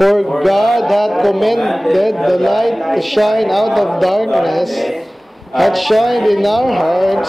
For God hath commanded the light to shine out of darkness, hath shined in our hearts,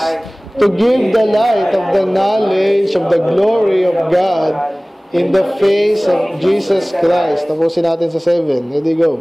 to give the light of the knowledge of the glory of God in the face of Jesus Christ. Tapusin natin sa 7. Ready, go.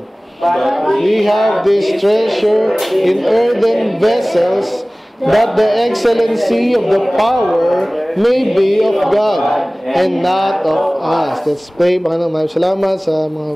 We have this treasure in earthen vessels, that the excellency of the power may be of God and not of us. Let's pray. Maraming salamat sa mga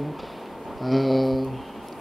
uh,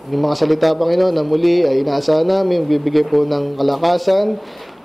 mga salita, Panginoon, na muli ay inaasahan namin, bibigay po ng kalakasan,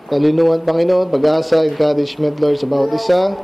talinuhan, Panginoon, pag-asa, encouragement, Lord, sa bawat isa.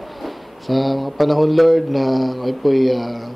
Sa mga panahon, Lord, na ay po uh,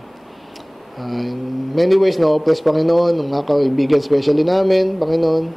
uh, in many ways na-oppress, Panginoon, ng mga kaibigan, especially namin, Panginoon,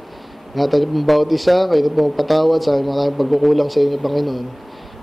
Ingatan niyo pong bawat isa, kayo pong patawad sa aming maraming pagkukulang sa inyo, Panginoon.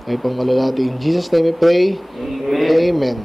Kayo pong malalati. In Jesus' name we pray. Amen. Amen.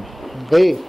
Okay.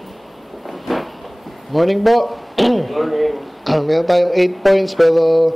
Morning po. Morning. Meron tayong 8 points pero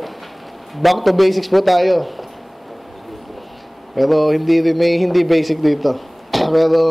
back to basics po tayo. Pero hindi may hindi basic dito. pero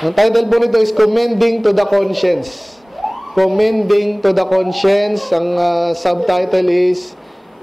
ang title po nito is Commending to the Conscience. Commending to the Conscience. Ang uh, subtitle is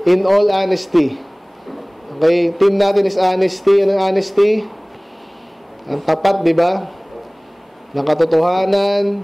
in all honesty. Okay, team natin is honesty. Anong honesty? Ang tapat, di ba? Ng katotohanan.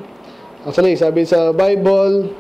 Actually, sabi sa Bible,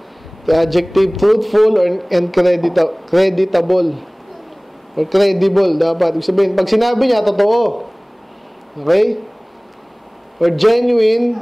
the adjective truthful or and credita- creditable or credible dapat. Ibig sabihin, pag sinabi niya, totoo. Okay? Or genuine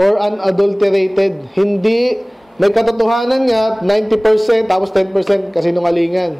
or unadulterated. Hindi may katotohanan nga, 90%, tapos 10% kasi nungalingan.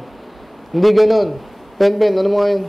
Hindi ganun. Pen, pen, ano mo ngayon?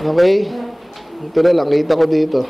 Okay? Ito lang, kita ko dito.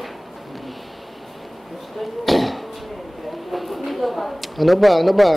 ano ba, ano ba?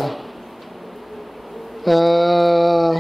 Uh,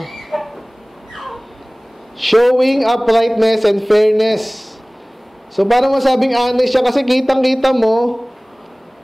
showing uprightness and fairness So, para masabing honest siya, kasi kitang-kita mo,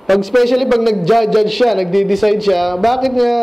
pag especially pag nag-judge siya, nagde-decide siya, bakit niya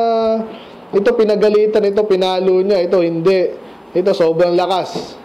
ito pinagalitan, ito pinalo niya, ito hindi. Ito sobrang lakas.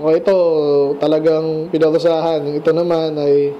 O ito talagang pinarusahan. Ito naman ay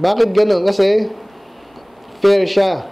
bakit ganun? Kasi fair siya.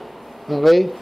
Okay?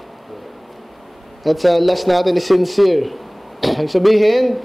At sa last natin is sincere. sabihin,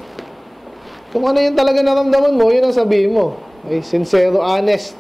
kung ano yung talaga naramdaman mo, yun ang sabihin mo. Okay? Sincero, honest.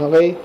Okay?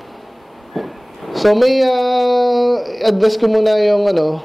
So may uh, address ko muna yung ano,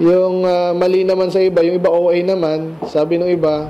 yung uh, mali naman sa iba, yung iba OA naman, sabi ng iba,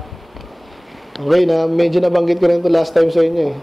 okay na, medyo nabanggit ko rin ito last time sa inyo eh.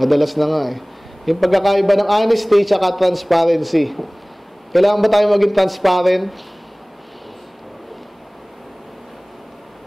Madalas na nga eh. Yung pagkakaiba ng honesty at transparency. Kailangan ba tayo maging transparent?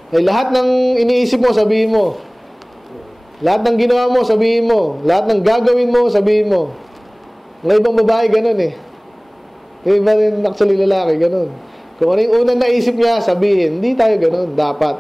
Eh, lahat ng iniisip mo, sabihin mo. Lahat ng ginawa mo, sabihin mo. Lahat ng gagawin mo, sabihin mo. Ng ibang babae, ganun eh. Yung iba rin actually lalaki, ganun. Kung ano yung unang naisip niya, sabihin. Hindi tayo ganun. Dapat.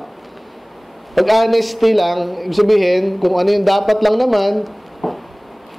Pag honesty lang, ibig sabihin, kung ano yung dapat lang naman,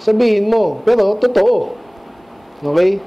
sabihin mo. Pero, totoo. Okay?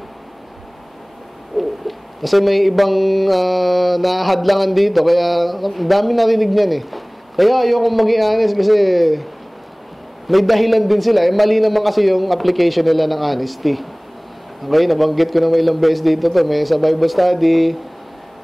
Kasi may ibang uh, nahadlangan dito, kaya dami narinig niyan eh. Kaya ayoko maging honest kasi may dahilan din sila. Eh, mali naman kasi yung application nila ng honesty. Okay, nabanggit ko na may ilang beses dito to. May sa Bible study,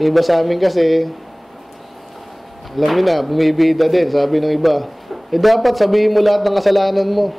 iba sa amin kasi, alam niyo na, bumibida din, sabi ng iba. Eh dapat sabihin mo lahat ng kasalanan mo.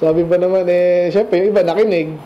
Sabi ba naman, eh, syempre, yung iba nakinig.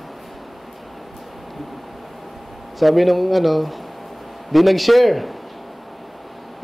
Sabi nung ano, di nag-share.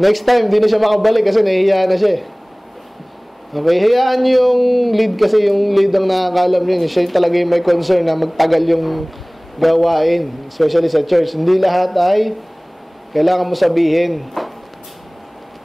Next time, di na siya makabalik kasi nahihiya na siya. Eh. Okay, hayaan yung lead kasi yung lead ang nakakalam niyo. Siya talaga yung may concern na magtagal yung gawain, especially sa church. Hindi lahat ay kailangan mo sabihin.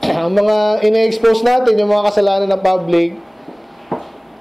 ang mga ina-expose natin, yung mga kasalanan ng public,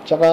tsaka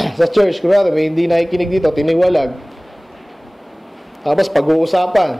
sa church, kunwari, may hindi nakikinig dito, tiniwalag, tapos pag-uusapan.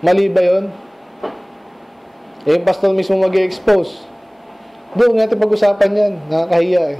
Mali ba yun? Eh, yung pastor mismo mag expose Doon natin pag-usapan yan. Nakakahiya eh.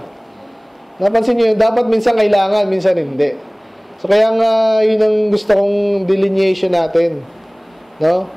Napansin nyo yun, dapat minsan kailangan, minsan hindi. So kaya nga, yun ang gusto kong delineation natin. No?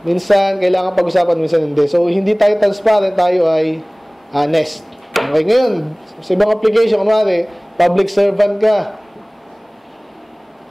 Minsan, kailangan pag-usapan, minsan hindi. So, hindi tayo transparent, tayo ay honest. Okay, ngayon, sa ibang application, kunwari, public servant ka.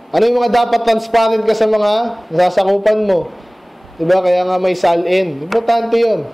Ano yung mga dapat transparent ka sa mga nasasakupan mo? Diba? Kaya nga may sal-in. Importante yun.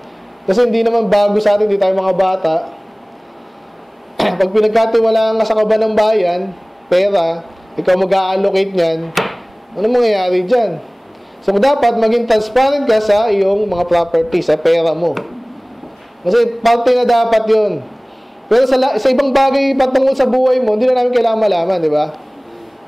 Kasi hindi naman bago sa atin, hindi tayo mga bata. Pag pinagkatiwalaan ka sa kaba ng bayan, pera, ikaw mag-allocate niyan, ano mangyayari dyan? So, dapat maging transparent ka sa iyong mga property, sa pera mo. Kasi parte na dapat yon. Pero sa, sa ibang bagay patungkol sa buhay mo, hindi na namin kailangan malaman, di ba?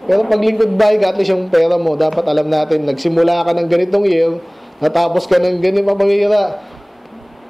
Pero pag lingkod bahay ka, at least yung pera mo, dapat alam natin, nagsimula ka ng ganitong year, natapos ka ng ganitong pamamira,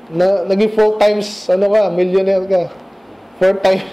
na, naging four times, ano ka, millionaire ka. Four times,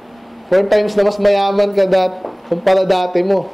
four times na mas mayaman ka dat, kumpara dati mo.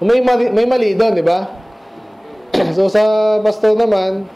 May mali, may mali doon, di ba? so sa pastor naman,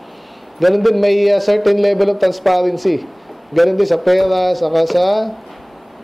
ganun din may uh, certain level of transparency. Ganun din sa pera, saka sa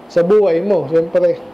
sa buhay mo, siyempre.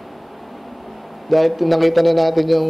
Dahil nakita na natin yung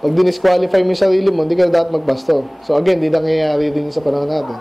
pag dinisqualify mo yung sarili mo, hindi ka dapat magbasto. So again, hindi nangyayari din sa panahon natin.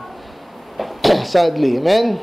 Sadly. Amen?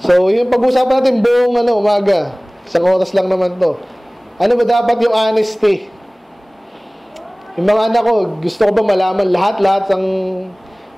So, yung pag-usapan natin buong ano, umaga. Isang oras lang naman to. Ano ba dapat yung honesty? Yung mga anak ko, gusto ko ba malaman lahat-lahat ang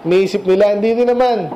iniisip nila? Hindi din naman.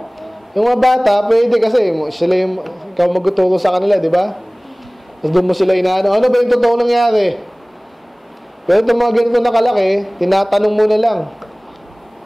Yung mga bata, pwede kasi sila yung, ikaw magtuturo sa kanila, di ba? Tapos doon mo sila inaano, ano ba yung totoo nangyari? Pero itong mga ganito na kalaki, tinatanong mo na lang.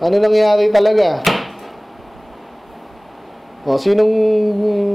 Ano nangyari talaga? O, sinong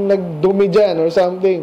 nagdumi dyan or something?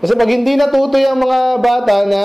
Kasi pag hindi natuto yung mga bata na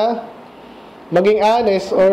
maging honest or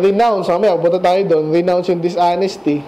renounce, mamaya, buta tayo doon, renounce yung dishonesty,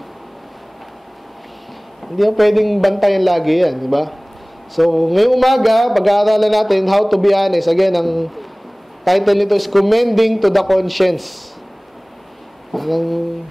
hindi mo pwedeng bantayan lagi yan, di ba? So, ngayong umaga, pag-aaralan natin how to be honest. Again, ang title nito is Commending to the Conscience. Anong,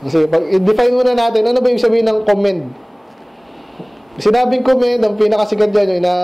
kasi, pag i-define muna natin, ano ba yung sabihin ng commend? Sinabing commend, ang pinakasikat dyan, yung na,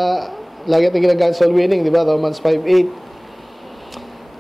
lagi natin ginagamit soul winning, di ba? Romans 5.8.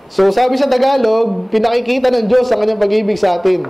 So, sabi sa Tagalog, pinakikita ng Diyos ang kanyang pag-ibig sa atin.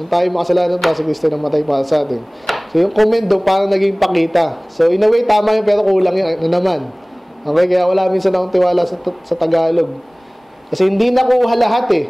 Nung tayo makasalanan pa, si Kristo na matay para sa atin. So, yung comment do, parang naging pakita. So, in a way, tama yun, pero kulang yun ano naman. Okay, kaya wala minsan akong tiwala sa, sa Tagalog. Kasi hindi nakuha lahat eh.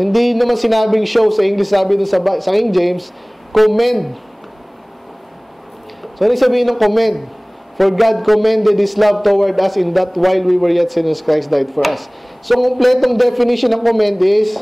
Hindi naman sinabing show sa English, sabi dun sa, sa King James, commend. So, ano sabihin ng commend? For God commended His love toward us in that while we were yet sinners, Christ died for us. So, kompletong definition ng commend is,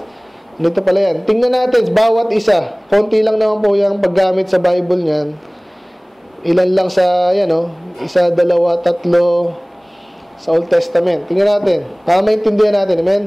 dito pala yan. Tingnan natin, bawat isa. Konti lang naman po yung paggamit sa Bible niyan. Ilan lang sa, yan o, isa, dalawa, tatlo sa Old Testament. Tingnan natin. Para maintindihan natin. Amen?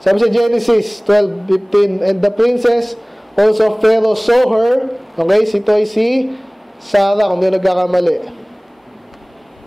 Sabi sa Genesis 12:15, And the princess also Pharaoh saw her. Okay, si ito ay si Sarah, kung hindi nagkakamali.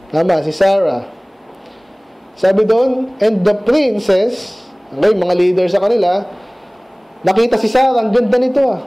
Tama, si Sarah. Sabi doon, and the princess, okay, mga leader sa kanila, Nakita si Sarah, ang ganda nito ah.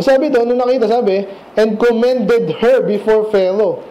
Sabi doon, nung nakita, sabi, and commended her before Pharaoh.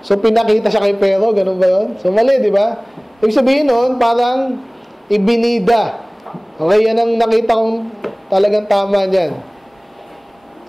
So pinakita siya kay Pharaoh, ganun ba yun? So mali, di ba? Ibig sabihin noon, parang ibinida. Okay, yan ang nakita kong talagang tama niyan.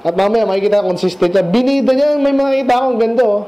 At mamaya makikita consistent niya. Binida niya, may makikita akong ganda oh.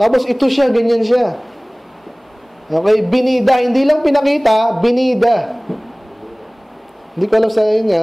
Tapos ito siya, ganyan siya. Okay, binida. Hindi lang pinakita, binida. Hindi ko alam sa inyo.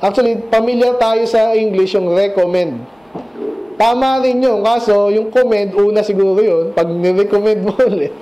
Actually, familiar tayo sa English yung recommend. Tama rin yun. Kaso, yung comment, una siguro yun. Pag ni-recommend mo ulit.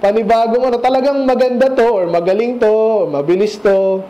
Panibagong ano, talagang maganda to, or magaling to, or mabilis to.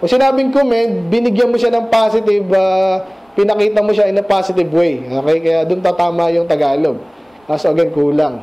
Kung sinabing comment, binigyan mo siya ng positive, uh, pinakita mo siya in a positive way. Okay? Kaya doon tatama yung Tagalog. Kaso again, kulang.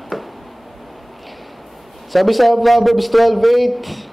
Sabi sa Proverbs 12.8,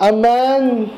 a man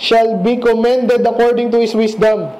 shall be commended according to his wisdom.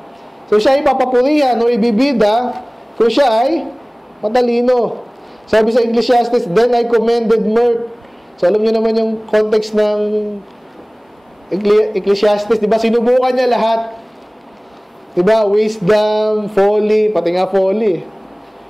So siya ay papapurihan o ibibida kung siya ay matalino. Sabi sa Ecclesiastes, then I commended mirth. So alam niyo naman yung context ng Ecclesiastes, di ba? Sinubukan niya lahat. Di ba? Wisdom, folly, pati nga folly.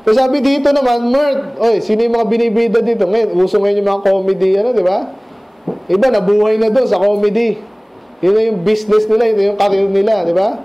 So sabi dito naman, mirth. Oy, sino yung mga binibida dito? Ngayon, uso ngayon yung mga comedy, ano, di ba? Iba, nabuhay na doon sa comedy. Yun na yung business nila, yun yung career nila, di ba?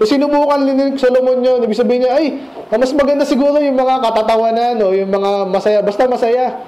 So, sinubukan ni Solomon yun. Ibig sabihin niya, ay, mas maganda siguro yung mga katatawanan o yung mga masaya. Basta masaya.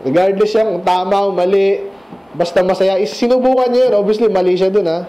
Regardless yung tama o mali. Basta masaya. Sinubukan niya yun. Obviously, mali siya dun, ha?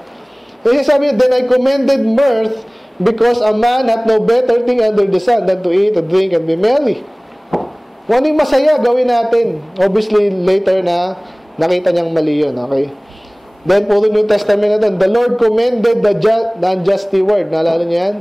Kasi sabi Then I commended mirth because a man hath no better thing under the sun than to eat, to drink, and be merry. Kung ano yung masaya, gawin natin. Obviously, later na nakita niyang mali yun, okay? Then, puro New Testament na doon. The Lord commended the, just, the unjust steward. Naalala niyo yan?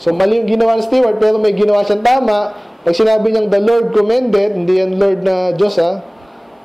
So, mali yung ginawa ng steward, pero may ginawa siyang tama. Pag sinabi niyang the Lord commended, hindi yan Lord na Diyos, ha?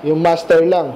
Yung master lang.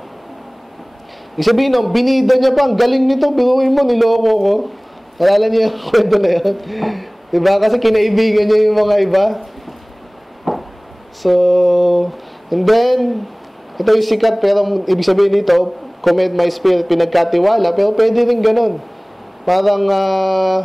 Yung sabihin nung, binida niya pa, ang galing nito, biruin mo, niloko ko. Naalala niyo yung kwento na yun? diba? Kasi kinaibigan niya yung mga iba. So, and then, ito yung sikat, pero ibig sabihin nito, commend my spirit, pinagkatiwala, pero pwede rin ganun. Parang, uh,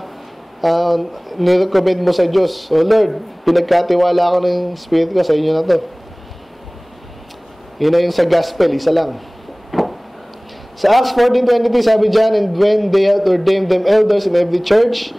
uh, nirecommend mo sa Diyos, Oh Lord, pinagkatiwala ako ng spirit ko sa inyo na to. Yun na yung sa gospel, isa lang. Sa Acts 14.23, sabi dyan, And when they had ordained them elders in every church,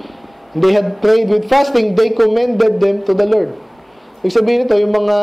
they had prayed with fasting, they commended them to the Lord. Ibig sabihin nito, yung mga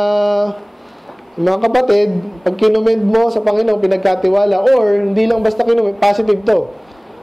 mga kapatid, pag kinumend mo sa Panginoon, pinagkatiwala, or hindi lang basta kinumend, positive to.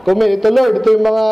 Comment, ito Lord, ito yung mga,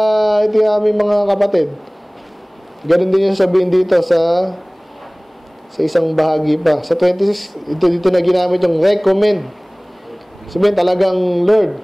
ito yung aming mga kapatid. Ganon din yung sabihin dito sa sa isang bahagi pa. Sa 26, ito dito na ginamit yung recommend. Sabihin talagang Lord,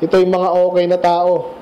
ito yung mga okay na tao.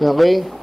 Okay?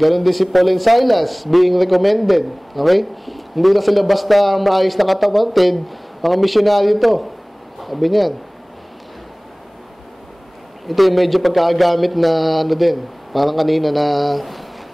Ganon din si Paul and Silas being recommended. Okay? Hindi na sila basta maayos na katapatid, mga misyonaryo to. Sabi niyan. Ito yung medyo pagkakagamit na ano din. Parang kanina na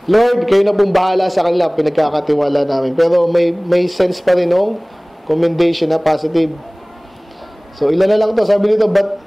Lord, kayo na pong bahala sa kanila, pinagkakatiwala namin. Pero may may sense pa rin ng commendation na positive. So, ilan na lang to. Sabi nito, but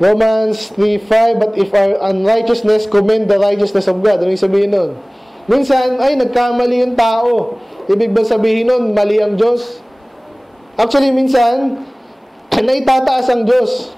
Romans 3.5 But if our unrighteousness commend the righteousness of God. Ano yung sabihin nun? Minsan, ay, nagkamali yung tao. Ibig ba sabihin nun, mali ang Diyos? Actually, minsan, naitataas ang Diyos.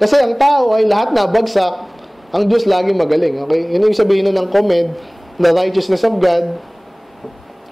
Kasi ang tao ay lahat na bagsak, ang Diyos lagi magaling. Okay? Yun yung sabihin nun ng commend, the righteousness of God.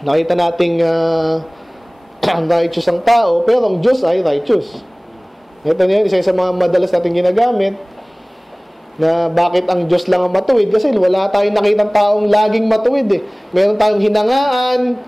Nakita nating uh, righteous ang tao, pero ang Diyos ay righteous. Ito niyan, isa sa mga madalas natin ginagamit na bakit ang Diyos lang ang matuwid kasi wala tayong nakitang taong laging matuwid eh. Meron tayong hinangaan,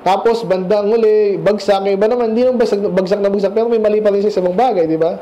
tapos bandang uli, bagsak, iba naman, hindi naman bagsak, bagsak na bagsak, pero may mali pa rin sa isang bagay, di ba?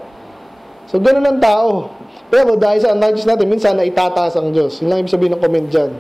So, ganun ang tao. Pero dahil sa unrighteous natin, minsan na itataas ang Diyos. Yun lang ibig sabihin ng comment dyan.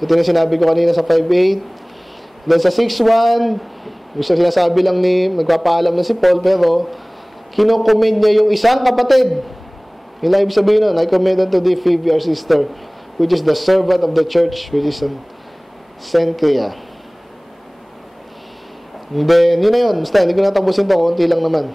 Ito yung sinabi ko kanina sa 5.8. Then sa 6.1, gusto sinasabi lang ni, nagpapaalam na si Paul, pero kinokomment niya yung isang kapatid. Yung ibig sabihin nun, I commend unto thee Phoebe, our sister, which is the servant of the church, which is in Cenchrea. And then, yun na yun. Basta, hindi ko natapusin to. Kunti lang naman.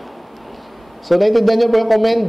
So, naintindihan niyo po yung comment.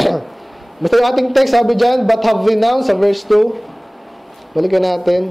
Basta yung ating text, sabi dyan, but have renounced, sa verse 2. Balikan natin.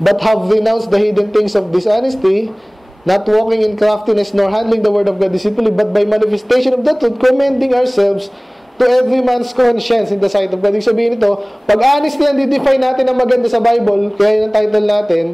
But have renounced the hidden things of dishonesty, not walking in craftiness nor handling the word of God deceitfully, but by manifestation of the truth, commending ourselves to every man's conscience in the sight of God. Ibig sabihin ito, pag honest yan, di-define natin ang maganda sa Bible, kaya yung title natin,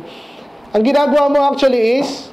ang ginagawa mo actually is,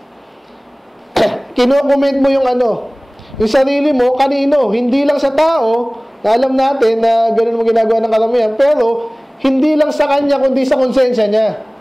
kino-comment mo yung ano, yung sarili mo, kanino, hindi lang sa tao, na alam natin na ganun mo ginagawa ng karamihan, pero hindi lang sa kanya, kundi sa konsensya niya.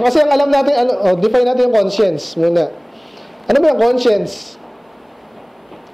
Kasi ang alam natin, ano, oh, define natin yung conscience muna. Ano ba yung conscience?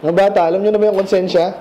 Mga bata, alam nyo na ba yung konsensya?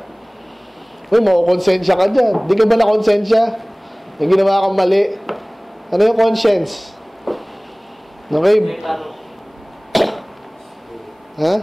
Uy, makukonsensya ka dyan. Di ka ba na-konsensya? Yung ginawa kang mali. Ano yung conscience? Okay? ha?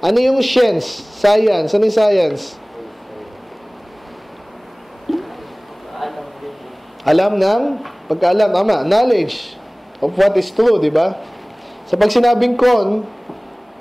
Ano yung science? Science. Ano yung science? Alam ng pagkaalam. Tama. Knowledge of what is true, di ba? So pag sinabing con,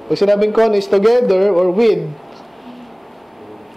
pag sinabing con is together or with,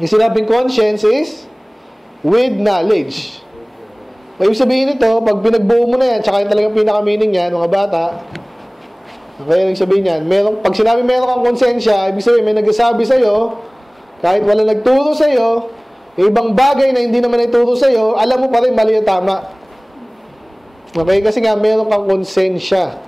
yung sinabing conscience is with knowledge. Ibig sabihin nito, pag pinagbuo mo na yan, tsaka yung talagang pinaka-meaning yan, mga bata, Okay, ibig sabihin yan, meron, pag sinabi meron kang konsensya, ibig sabihin may nagsasabi sa'yo, kahit wala nagturo sa'yo, ibang bagay na hindi naman nagturo sa'yo, alam mo pa rin mali o tama. Okay, kasi nga meron kang konsensya.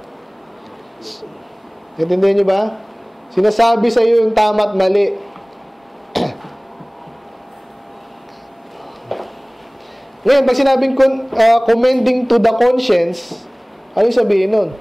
Intindihan nyo ba? Sinasabi sa iyo yung tama at mali. Ngayon, pag sinabing uh, commending to the conscience, ano sabihin nun?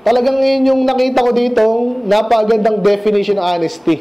Talagang ngayon yung nakita ko dito, napagandang definition ng honesty.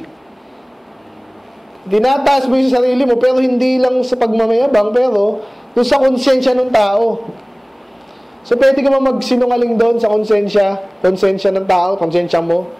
Dinataas mo yung sarili mo, pero hindi lang sa pagmamayabang, pero yung sa konsensya ng tao. So, pwede ka magsinungaling doon sa konsensya, konsensya ng tao, konsensya mo?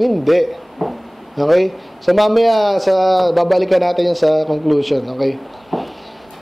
Hindi. Okay? So, mamaya, sa, babalikan natin yan sa conclusion. Okay?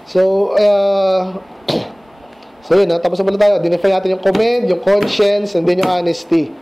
So, uh, so yun, tapos na tayo. Dinefine natin yung commend, yung conscience, and then yung honesty.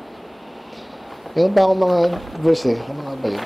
Meron pa akong mga verse eh. Ano nga ba yun?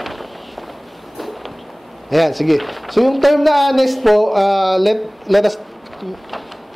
Ayan, sige. So, yung term na honest po, uh, let, let us,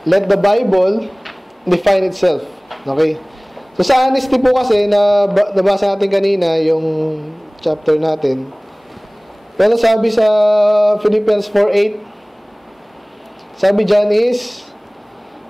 let the Bible define itself. Okay? So, sa honesty po kasi, na nabasa natin kanina, yung chapter natin, pero sabi sa Philippians 4.8, sabi dyan is,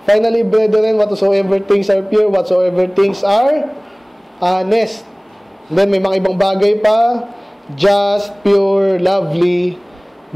Finally, brethren, whatsoever things are pure, whatsoever things are honest. then may mga ibang bagay pa, just, pure, lovely,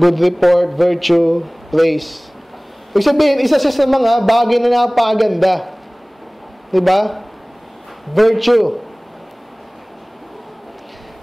good report, virtue, praise. Ibig sabihin, isa sa mga bagay na napakaganda. Diba? Virtue.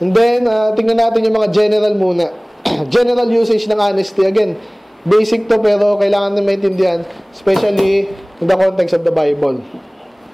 And then, uh, tingnan natin yung mga general muna. general usage ng honesty. Again, Basic to pero kailangan na maintindihan, especially in the context of the Bible.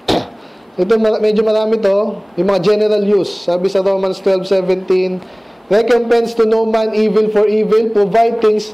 Ito medyo marami to, yung mga general use. Sabi sa Romans 12:17, recompense to no man evil for evil, provide things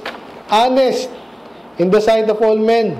honest in the sight of all men.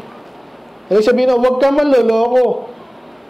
Ano sabihin, huwag ka manloloko.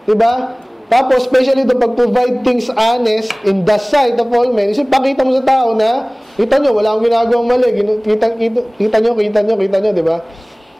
Diba? Tapos, especially doon pag-provide things honest in the sight of all men, isip, pakita mo sa tao na, kita nyo, wala akong ginagawang mali. Kita, kita, kita nyo, kita nyo, kita nyo, di ba?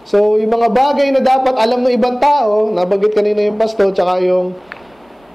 So, yung mga bagay na dapat alam ng ibang tao, nabagit kanina yung pastor, tsaka yung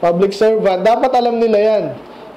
public servant, dapat alam nila yan.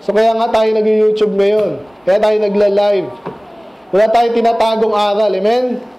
So, kaya nga tayo nag-YouTube ngayon. Kaya tayo nagla-live. Wala tayo tinatagong aral. Amen?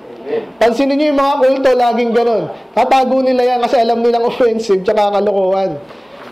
Pansinin nyo yung mga kulto, laging ganun. Tatago nila yan kasi alam nilang offensive tsaka kalokohan.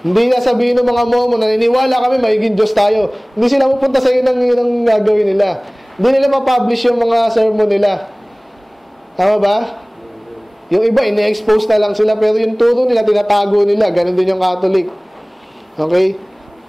Hindi na sabihin ng mga momo, naniniwala kami, magiging Diyos tayo. Hindi sila pupunta sa iyo ng, ng gagawin nila. Hindi nila ma-publish yung mga sermon nila. Tama ba? Yung iba, ine-expose na lang sila, pero yung turo nila, tinatago nila. Ganon din yung Catholic. Okay?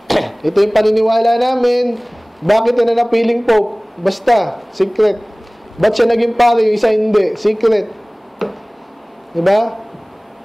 Ito yung paniniwala namin. Bakit na napiling Pope? Basta, secret. Ba't siya naging pare, yung isa hindi? Secret. Diba?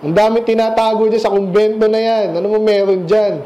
Ang dami tinatago dyan sa kumbento na yan. Ano mo meron dyan?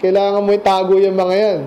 Kailangan mo itago yung mga yan.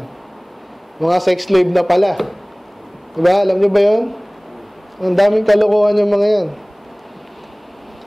Mga sex slave na pala. Diba? Alam nyo ba yun? Ang daming kalokohan yung mga yan.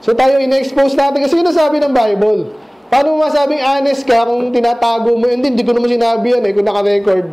So tayo ina-expose natin kasi yun sabi ng Bible. Paano mo masabing honest ka kung tinatago mo yun? Hindi ko naman sinabi yan eh kung naka-record.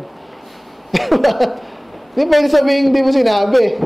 Hindi pwede sabihin hindi mo sinabi.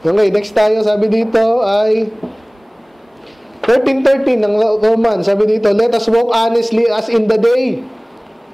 Okay, next tayo sabi dito ay 13.13 ng Roman, sabi dito, let us walk honestly as in the day.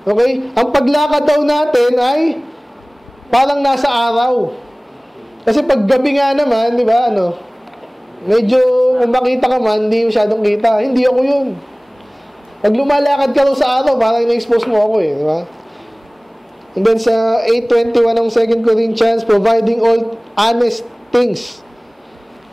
Okay? Ang paglakad daw natin ay parang nasa araw. Kasi pag gabi nga naman, di ba, ano, medyo kung makita ka man, hindi masyadong kita. Hindi ako yun. Pag lumalakad ka sa araw, parang na-expose mo ako eh, di ba? And then sa 8.21 ng 2 Corinthians, providing all honest things.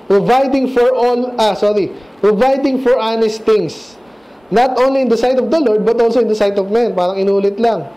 Providing for all, ah, sorry, providing for honest things. Not only in the sight of the Lord, but also in the sight of men. Parang inulit lang.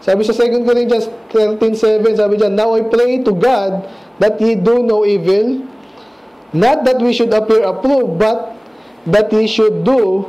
Sabi sa 2 Corinthians 13.7, sabi dyan, Now I pray to God that ye do no evil, not that we should appear approved, but that ye should do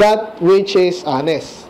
that which is honest.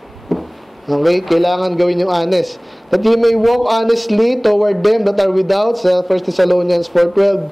Okay? Kailangan gawin yung honest. That ye may walk honestly toward them that are without, sa 1 Thessalonians 4.12.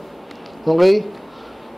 Okay?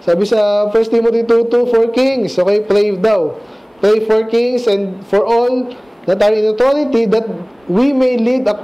Sabi sa 1 Timothy 2.2, for kings, okay, pray daw. Pray for kings and for all that are in authority that we may lead a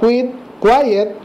quiet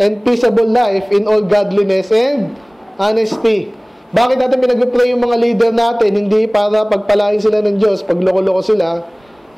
and peaceable life in all godliness and honesty. Bakit natin pinag-pray yung mga leader natin? Hindi para pagpalain sila ng Diyos, pag loko-loko sila.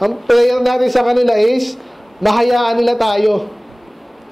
Ang prayer natin sa kanila is, mahayaan nila tayo.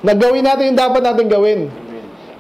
Nagawin natin yung dapat natin gawin.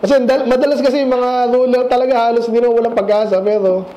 Kasi madalas kasi yung mga ruler talaga halos hindi walang pag-asa, pero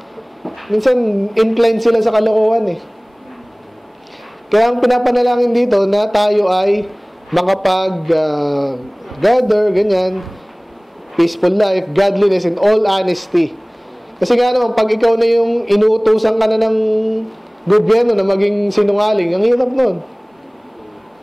minsan inclined sila sa kalokohan eh. Kaya ang pinapanalangin dito na tayo ay makapag uh, gather, ganyan, peaceful life, godliness, and all honesty. Kasi nga naman, pag ikaw na yung inuutusan ka na ng gobyerno na maging sinungaling, ang hirap nun.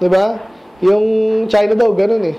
Diba? Yung China daw, ganun eh.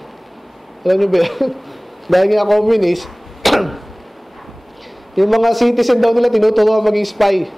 Alam niyo ba Dahil nga communist, yung mga citizen daw nila tinuturuan maging spy.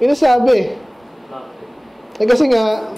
Yun sabi. Eh kasi nga,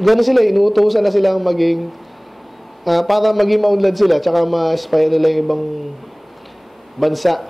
gano'n sila, inuutosan na silang maging, uh, para maging maunlad sila, tsaka ma-spy nila yung ibang bansa.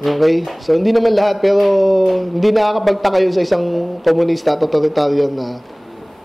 Okay? So, hindi naman lahat, pero hindi nakakapagtaka yun sa isang komunista totalitarian na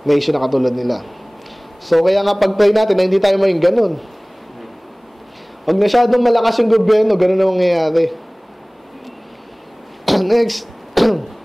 nation na katulad nila. So, kaya nga pag-pray natin na hindi tayo maging ganun. Huwag masyadong malakas yung gobyerno, ganun na mangyayari. Next.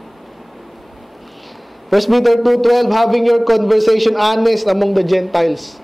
1 Peter 2.12, having your conversation honest among the Gentiles.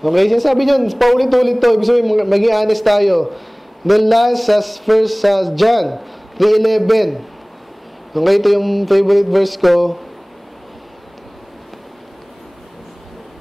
Okay, sinasabi niyan, paulit-ulit to, ibig sabihin, maging honest tayo. Then last, as first sa John 3.11. Okay, ito yung favorite verse ko.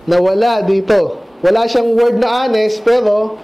Na wala dito. Wala siyang word na honest, pero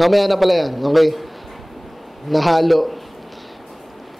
mamaya na pala yan. Okay? Nahalo.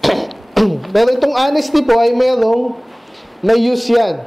Pero itong honesty po ay merong may use yan.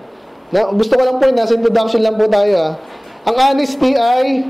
Na, gusto ko lang po, nasa introduction lang po tayo ha. Ang honesty ay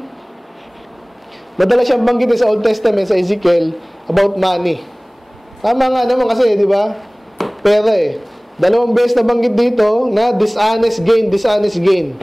madalas siyang banggitin sa Old Testament, sa Ezekiel, about money. Tama nga naman kasi, di ba? Pera eh. Dalawang beses na banggit dito na dishonest gain, dishonest gain.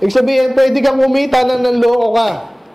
Ibig sabihin, pwede kang kumita na ng loko ka.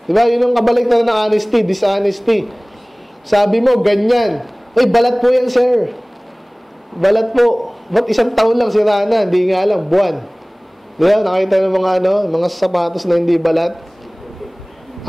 Di ba? Yun ang kabalik na ng honesty, dishonesty. Sabi mo, ganyan. Uy, balat po yan, sir. Balat po. Ba't isang taon lang si Rana? Hindi nga alam, buwan. Di ba? Nakita ng mga ano, mga sapatos na hindi balat.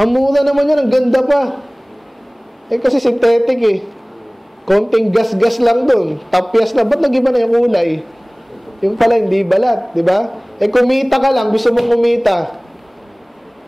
Ang mura naman yan, ang ganda pa. Eh kasi synthetic eh. Konting gas-gas lang dun. Tapyas na. Ba't nag-iba na yung kulay? Yung pala hindi balat, di ba? Eh kumita ka lang, gusto mong kumita.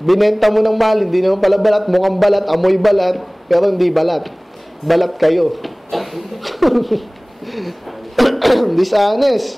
Binenta mo ng mahal, hindi naman pala balat, mukhang balat, amoy balat, pero hindi balat. Balat kayo. Dishonest.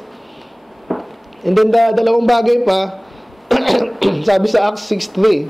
And then, the, dalawang bagay pa, sabi sa Acts 6.3,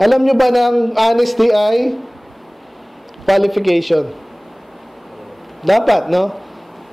alam nyo ba ng honesty ay qualification? Dapat, no?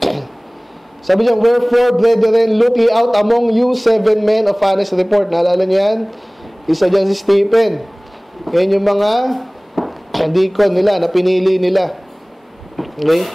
Sabi niya, Wherefore, brethren, look ye out among you seven men of honest report. Naalala niyo yan? Isa dyan si Stephen. Yan yung mga deacon nila, na pinili nila. Okay?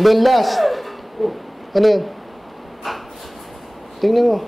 Then last, ano yun? Tingnan mo.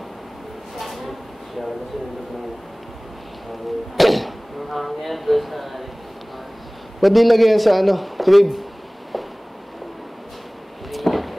Ba't di lagay yan sa ano? Crib.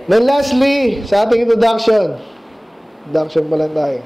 Then lastly, sa ating introduction. Introduction pa lang tayo.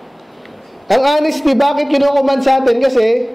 Ang honesty, bakit kinukuman sa atin? Kasi,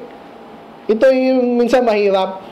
ito yung minsan mahirap.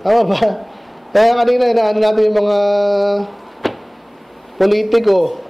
Tama ba? Kaya kanina, inaano natin yung mga politiko.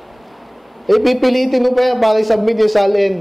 Eh, pipilitin mo pa yan para i-submit yung salin.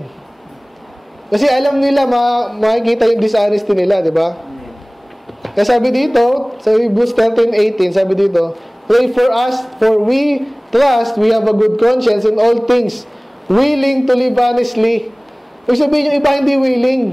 Kasi alam nila, ma makikita yung dishonesty nila, di ba? Kaya sabi dito, sa Hebrews 13.18, sabi dito, Pray for us, for we trust we have a good conscience in all things, willing to live honestly. Ibig sabihin yung iba hindi willing.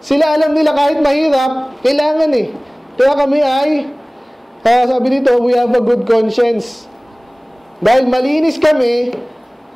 Sila alam nila kahit mahirap, kailangan eh. Kaya kami ay, uh, sabi dito, we have a good conscience. Dahil malinis kami,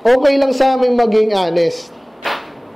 okay lang sa amin maging honest.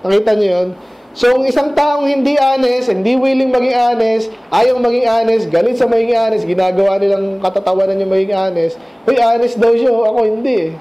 Nakita niyo yun? So, ang isang taong hindi honest, hindi willing maging honest, ayaw maging honest, galit sa maging honest, ginagawa nilang katatawanan niya maging honest, uy, honest daw siya, ako hindi eh.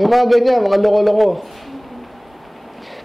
Yung mga ganyan, mga loko-loko.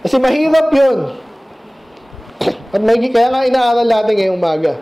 Kasi mahirap yun. At may, kaya nga inaaral natin ngayong umaga.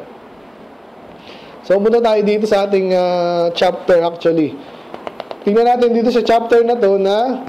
So, muna tayo dito sa ating uh, chapter actually. Tingnan natin dito sa chapter na to na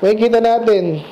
makikita natin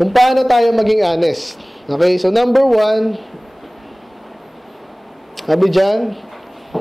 kung paano tayo maging honest. Okay, so number one, sabi dyan,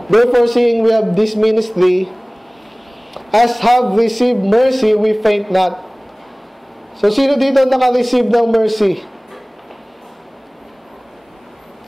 Therefore, seeing we have this ministry, as have received mercy, we faint not. So, sino dito naka-receive ng mercy?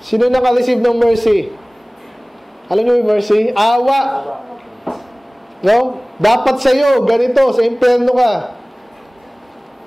Sino naka-receive ng mercy? Alam niyo yung mercy? Awa. No? Dapat sa'yo, ganito, sa impyerno ka.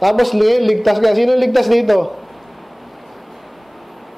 Tapos ligtas ka. Sino ligtas dito?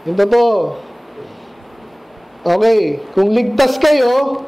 Yung totoo. Okay, kung ligtas kayo,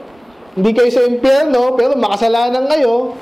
hindi kayo sa impyerno, pero makasalanan kayo,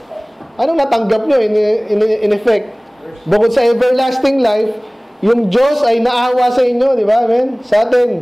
anong natanggap nyo in, in, in effect? Bukod sa everlasting life, yung Diyos ay naawa sa inyo, di ba? Amen? Sa atin.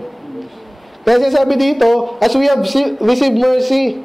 Kaya sabi dito, as we have received mercy.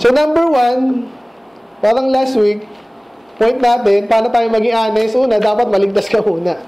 So number one, parang last week, point natin, paano tayo maging honest? Una, dapat maligtas ka muna.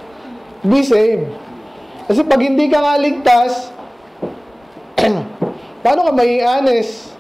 Be saved. Kasi pag hindi ka nga ligtas, Paano ka maging honest?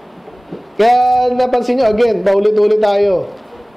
Kaya napansin nyo, again, paulit-ulit tayo.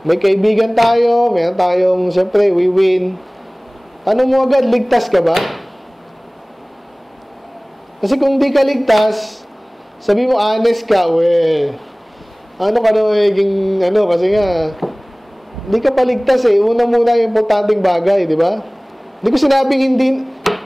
May kaibigan tayo, meron tayong, siyempre, we win. Ano mo agad, ligtas ka ba? Kasi kung di ka ligtas, sabi mo honest ka, well, ano ka na magiging, ano, kasi nga, hindi ka paligtas eh. Una muna yung importanteng bagay, di ba? Hindi ko sinabing hindi,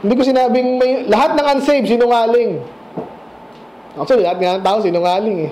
hindi ko sinabing may, lahat ng unsaved, sinungaling. Actually, lahat nga ng tao sinungaling eh.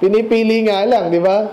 Pinipili nga lang, di ba?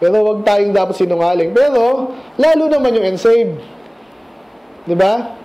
Pero wag tayong dapat sinungaling. Pero, lalo naman yung ensaved. Di ba?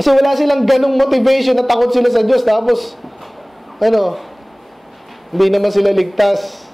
Kasi wala silang ganong motivation na takot sila sa Diyos. Tapos, ano, hindi naman sila ligtas.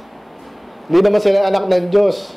Hindi naman sila anak ng Diyos.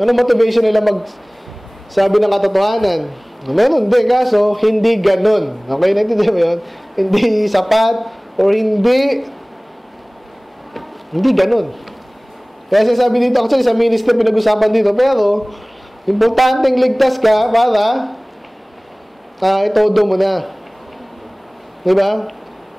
Ano motivation nila mag sabi ng katotohanan? Meron din, kaso hindi ganun. Okay, naintindihan mo yun? Hindi sapat or hindi hindi ganun. Kaya sabi dito, actually sa ministry pinag-usapan dito, pero importanteng ligtas ka para uh, itodo mo na. Di ba?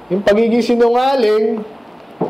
Yung pagiging sinungaling,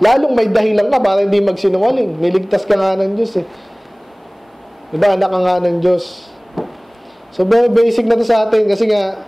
lalong may dahilan ka para hindi magsinungaling. May ligtas ka nga ng Diyos eh. Di ba? Anak ka nga ng Diyos. So, very basic na to sa atin kasi nga,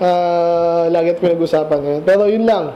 uh, lagi at pinag-usapan ngayon. Pero yun lang.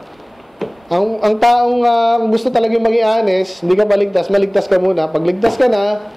Ang, ang taong uh, gusto talaga maging honest, hindi ka paligtas, maligtas ka muna. Pag ligtas ka na,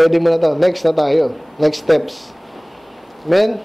pwede mo na to. Next na tayo. Next steps. Amen?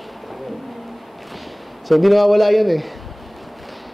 So, hindi nawawala yan eh.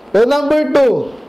Pero number two.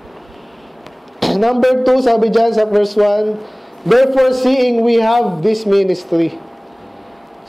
Number two, sabi dyan sa verse 1, Therefore, seeing we have this ministry.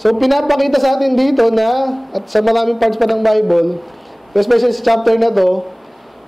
So, pinapakita sa atin dito na, at sa maraming parts pa ng Bible, especially sa chapter na to,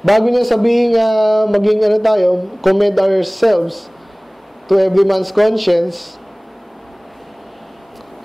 bago niya sabihin uh, maging ano tayo, commend ourselves to every man's conscience,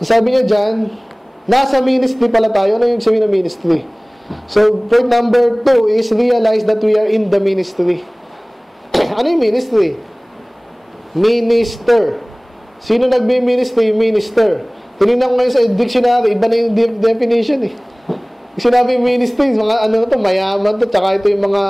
sabi niya dyan, nasa ministry pala tayo. Ano yung sabihin ng ministry? So, point number two is realize that we are in the ministry. ano yung ministry? Minister. Sino nagbi-ministry? Minister. Tinignan ko ngayon sa dictionary, iba na yung definition eh. Sinabi ministry, mga ano to, mayaman to, tsaka ito yung mga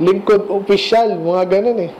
lingkod official, mga ganun eh.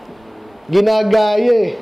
Ginagaya eh.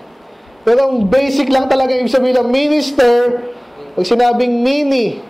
Pero ang basic lang talaga ibig sabihin ng minister, pag sinabing mini,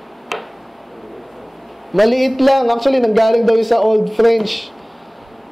maliit lang. Actually, nanggaling daw yung sa Old French.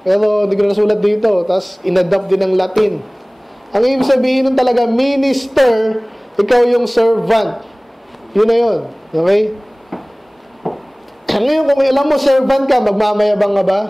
Pero hindi ko nasulat dito. Tapos, inadapt din ng Latin. Ang ibig sabihin nun talaga, minister, ikaw yung servant. Yun na yun. Okay? Ngayon, kung alam mo servant ka, magmamayabang ka ba?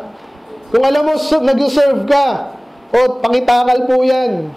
Kung alam mo nag-serve ka, o oh, pakitakal po yan.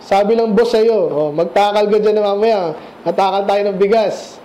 Sabi ng boss sa'yo, oh, magtakal ka dyan na mamaya. Natakal tayo ng bigas.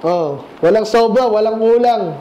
Oh, walang sobra, walang kulang.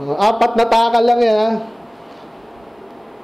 Oh, apat na takal lang yan, ha?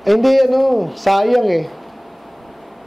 Eh, hindi, ano, sayang eh.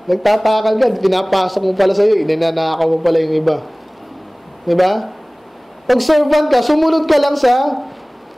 Nagtatakal ka, pinapasok mo pala sa'yo, inananakaw mo pala yung iba. Diba? Pag servant ka, sumunod ka lang sa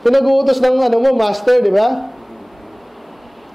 pinag-uutos ng ano mo, master, di ba?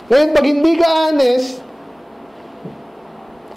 Ngayon, pag hindi ka honest,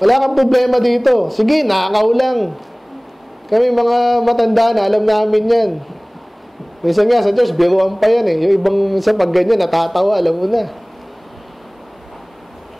wala kang problema dito. Sige, nakaw lang. Kami mga matanda na, alam namin yan. Minsan nga sa church, biruan pa yan eh. Yung ibang sa pag ganyan, natatawa, alam mo na.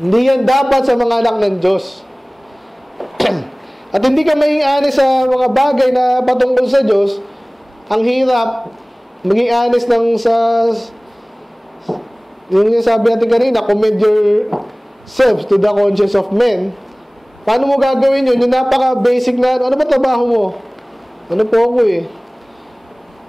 Hindi yan dapat sa mga anak ng Diyos. at hindi ka maging honest sa mga bagay na patungkol sa Diyos, ang hirap maging honest ng sa yung sabi natin kanina, commend yourselves to the conscience of men. Paano mo gagawin yun? Yung napaka-basic na, ano ba trabaho mo? Ano po ako eh?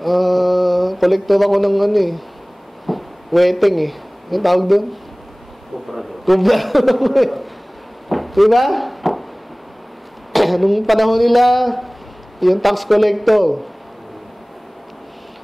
Uh, collector ako ng ano eh. Wedding eh. Yung tawag doon? Comprador. Comprador. diba? Nung panahon nila, yung tax collector.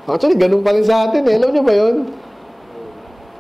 Actually, ganun pa rin sa atin eh. Alam nyo ba yun?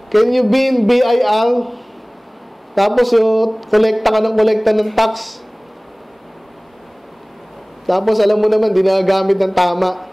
Can you be in BIR? Tapos yung kolekta ka ng kolekta ng tax. Tapos alam mo naman, di nagagamit ng tama.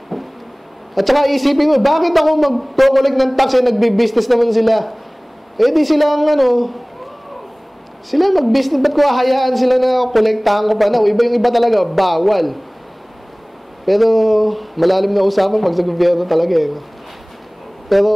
At saka isipin mo, bakit ako mag-collect ng tax eh, nagbi-business naman sila? Eh di sila ang ano, sila mag-business, ba't ko hahayaan sila na kolektahan ko pa na? Iba yung iba talaga, bawal. Pero malalim na usapan pag sa gobyerno talaga eh. Pero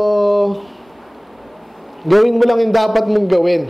gawin mo lang yung dapat mong gawin.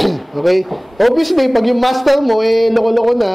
okay? Obviously, pag yung master mo eh loko-loko na,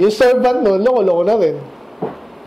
yung servant mo, loko-loko na rin.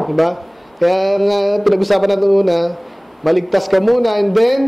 Diba? Kaya nga, pinag-usapan natin una, maligtas ka muna and then,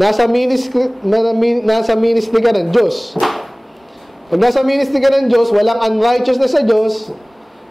nasa ministry, na, nasa ministry ka ng Diyos. Pag nasa ministry ka ng Diyos, walang unrighteousness sa Diyos,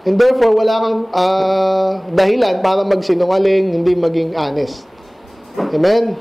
and therefore, wala kang uh, dahilan para magsinungaling, hindi maging honest. Amen?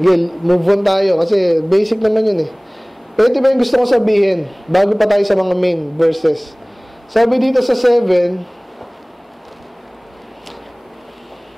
Gil, move on tayo kasi basic naman yun eh. Pero ito ba yung gusto ko sabihin bago pa tayo sa mga main verses. Sabi dito sa 7,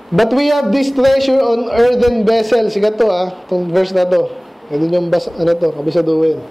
But we have this treasure on earthen vessels. Sigat to ah, itong verse na to. Ito yung bas, ano to, kabisaduhin.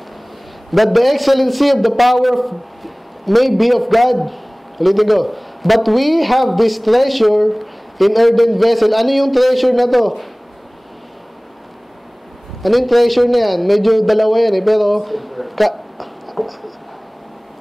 That the excellency of the power of, may be of God. Ulitin ko. But we have this treasure in earthen vessel. Ano yung treasure na to? Ano yung treasure na yan? Medyo dalawa yan eh, pero ka,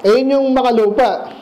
ayun yung makalupa.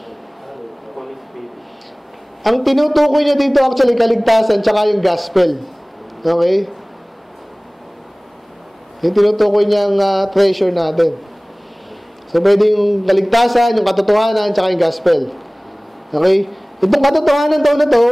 Ang tinutukoy niya dito actually kaligtasan tsaka yung gospel. Okay? Yung tinutukoy niyang uh, treasure natin. So, pwede yung kaligtasan, yung katotohanan, tsaka yung gospel. Okay? Itong katotohanan daw na to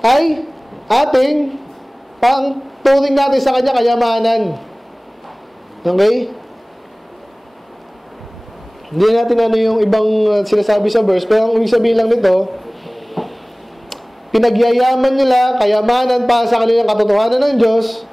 ay ating pang turing natin sa kanya kayamanan. Okay? Hindi natin ano yung ibang uh, sinasabi sa verse, pero ang ibig sabihin lang nito, pinagyayaman nila, kayamanan pa sa kanilang katotohanan ng Diyos,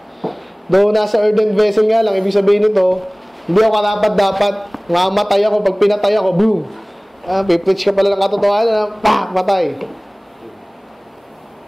though nasa earthen vessel nga lang, ibig sabihin nito, hindi ako karapat dapat, mamatay ako, pag pinatay ako, boom! Ah, pipreach ka pala ng katotohanan, pa, patay.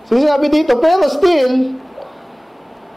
So, sinabi dito, pero still,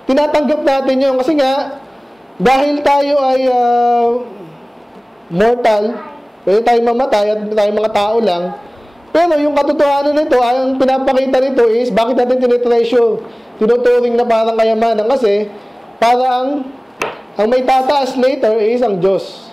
tinatanggap natin yun, kasi nga, dahil tayo ay uh, mortal, pwede tayong mamatay at tayong mga tao lang, pero yung katotohanan nito, ang pinapakita nito is, bakit natin tinitreasure? Tinuturing na parang kayamanan kasi, para ang, ang may tataas later is ang Diyos.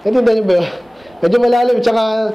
Natindihan niyo ba? Medyo malalim, tsaka,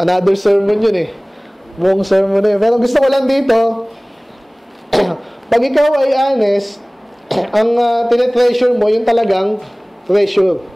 another sermon yun eh. Buong sermon na. Pero gusto ko lang dito, pag ikaw ay honest, ang uh, tinetreasure mo, yung talagang treasure.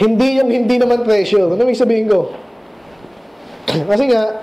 Hindi yung hindi naman treasure. Ano ibig sabihin ko? Kasi nga,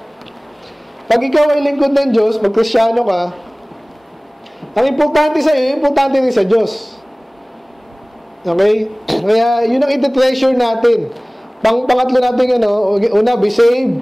pag ikaw ay lingkod ng Diyos, pag kristyano ka, ang importante sa iyo, importante rin sa Diyos. Okay? Kaya, yun ang iti-treasure natin. Pang pangatlo natin, ano, una, be saved.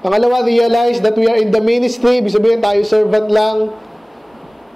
Pangalawa, realize that we are in the ministry. Ibig sabihin tayo, servant lang.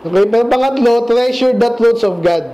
Okay? Pero pangatlo, treasure the truths of God.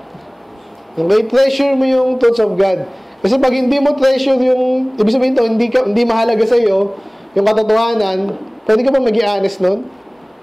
Okay, treasure mo yung thoughts of God. Kasi pag hindi mo treasure yung, ibig sabihin to, hindi, ka, hindi mahalaga sa iyo, yung katotohanan, pwede ka ba maging honest nun?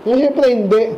Yung syempre hindi.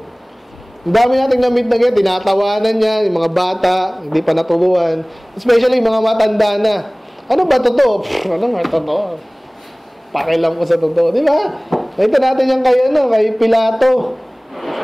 Ang dami nating na-meet na ganyan, tinatawanan niya, yung mga bata, hindi pa naturuan. Especially yung mga matanda na. Ano ba totoo? Pff, ano nga totoo? Pakilam ko sa totoo. Di ba? Nakita natin yan kay, ano, kay Pilato.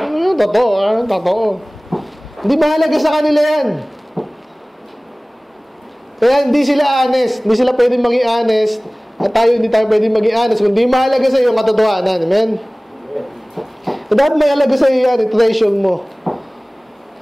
Ano totoo? Ano totoo? Hindi mahalaga sa kanila yan. Kaya hindi sila honest. Hindi sila pwedeng maging honest. At tayo hindi tayo pwedeng maging honest. Kundi mahalaga sa iyo ang katotohanan. Amen? So, dapat may halaga sa iyo yan. I-treasure mo.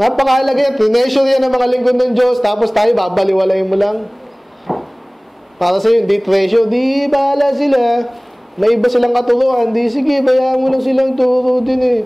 Napakahalaga yan. Tineasure yan ng mga lingkod ng Diyos, tapos tayo babaliwalayin mo lang. Para sa'yo, hindi treasure, di bahala sila. May iba silang katuruan, di sige, bayaan mo lang silang turo din eh.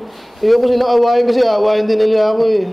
Ayoko silang awayin kasi awayin din nila ako eh.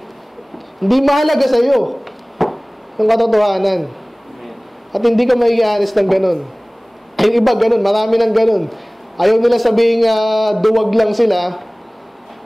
Hindi mahalaga sa'yo yung katotohanan. At hindi ka may honest ng ganun. Yung iba ganun, marami ng ganun. Ayaw nila sabihin uh, duwag lang sila,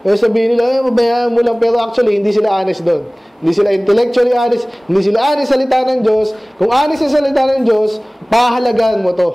kaya sabihin nila, eh, mabayaan mo lang. Pero actually, hindi sila honest doon. Hindi sila intellectually honest. Hindi sila honest sa salita ng Diyos. Kung honest sa salita ng Diyos, pahalagaan mo to.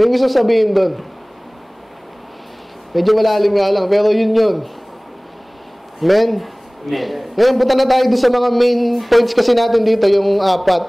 Yung gusto sabihin doon. Medyo malalim nga lang, pero yun yun. Amen? Amen. Ngayon, punta na tayo doon sa mga main points kasi natin dito, yung apat,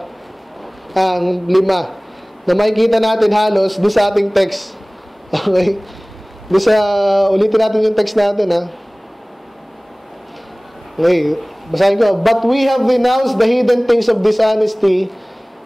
ang lima, na makikita natin halos doon sa ating text. Okay? Doon sa, ulitin natin yung text natin, ha? Okay, basahin ko. But we have renounced the hidden things of dishonesty,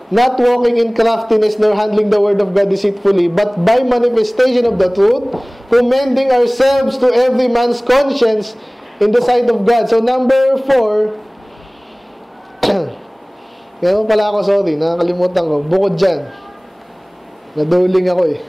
not walking in craftiness nor handling the word of God deceitfully, but by manifestation of the truth, commending ourselves to every man's conscience in the sight of God. So number four, Meron pala ako, sorry, nakakalimutan ko. Bukod dyan. Naduling ako eh.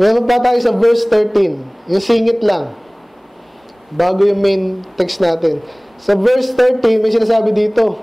Meron pa tayo sa verse 13. Yung singit lang. Bago yung main text natin. Sa verse 13, may sinasabi dito.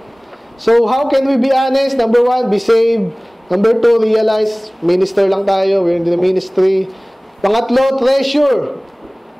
So, how can we be honest? Number one, be saved. Number two, realize, minister lang tayo. We're in the ministry. Pangatlo, treasure.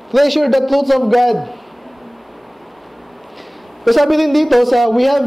Treasure the truths of God. So, sabi din dito sa, we have,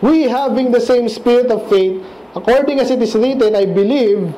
we having the same spirit of faith, according as it is written, I believe,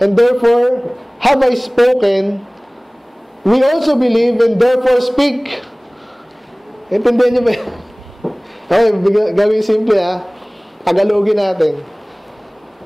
and therefore have I spoken, we also believe and therefore speak. Intindihan niyo ba? okay, gawin simple ha. Tagalogin natin.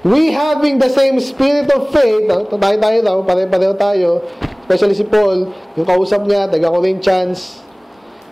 We having the same spirit of faith, tayo tayo daw, pare-pareho tayo, especially si Paul, yung kausap niya, taga-Corinthians,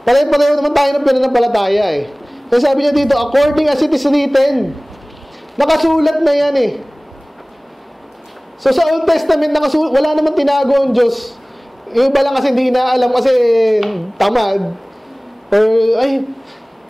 pare-pareho naman tayo ng pinanampalataya eh. Kasi sabi niya dito, according as it is written, nakasulat na yan eh. So sa Old Testament, nakasulat, wala naman tinago ang Diyos. Yung iba lang kasi hindi na alam kasi tamad. Or, ay,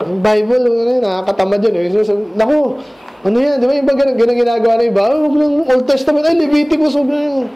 ang Bible, ano, nakakatamad yun. Eh. So, naku, ano yan, di ba yung ganun, ganun ginagawa ng iba? Oh, Old Testament, ay, Leviticus, huwag na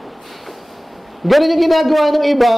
Ganun yung ginagawa ng iba.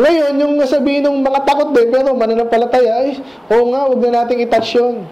Ngayon, yung nasabihin ng mga takot din, pero mananampalataya, ay, oo nga, huwag na nating itouch yun.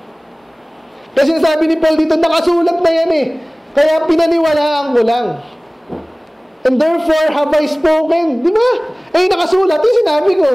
Kasi sabi ni Paul dito, nakasulat na yan eh. Kaya pinaniwalaan ko lang. And therefore have I spoken. Di ba? Eh, nakasulat. Yung sinabi ko.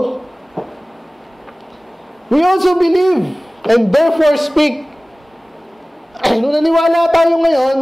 We also believe and therefore speak. Nung naniwala tayo ngayon,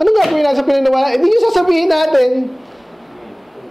ano nga po yung nasa pinaniwala? Hindi yung sasabihin natin.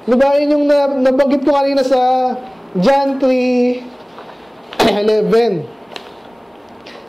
Di? Yun yung nabanggit ko kanina sa John 3, 11.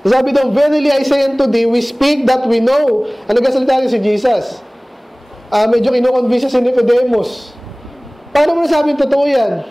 Sabi daw, Verily I say unto thee, we speak that we know. Ano nagkasalita rin si Jesus? Uh, medyo kinukonvince si Nicodemus. Paano mo nasabing totoo yan?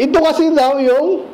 Ito kasi daw yung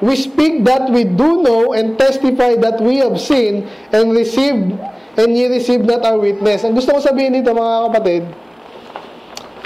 We speak that we do know and testify that we have seen and received and ye receive not our witness. Ang gusto ko sabihin dito mga kapatid,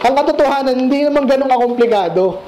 ang katotohanan hindi naman ganun kakomplikado.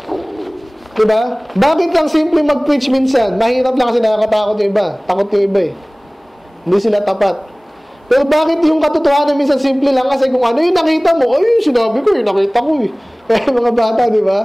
Diba? Bakit lang simple mag-preach minsan? Mahirap lang kasi nakakatakot yung iba. Takot yung iba eh. Hindi sila tapat. Pero bakit yung katotohanan minsan simple lang kasi kung ano yung nakita mo, ay, sinabi ko, yung nakita ko eh. Kaya mga bata, di ba?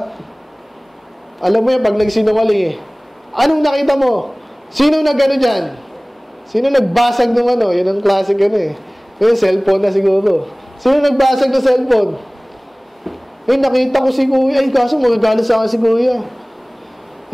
Alam mo yan, pag nagsinungaling eh. Anong nakita mo? Sino na gano dyan? Sino nagbasag ng ano? Yan ang classic ano eh. Yung cellphone na siguro. Sino nagbasag ng cellphone? Eh, nakita ko si kuya. Ay, kaso magagalit sa akin si kuya.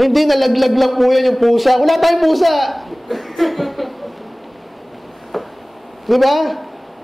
Hindi, nalaglag lang po yan yung pusa. Wala tayong pusa. Di ba?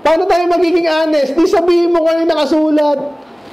Paano tayo magiging honest? Di sabihin mo kung ano nakasulat.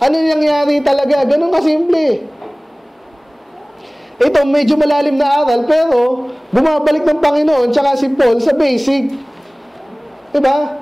Ano yung nangyari talaga? Ganun kasimple. Ito, medyo malalim na aral, pero bumabalik ng Panginoon tsaka si Paul sa basic. Di ba?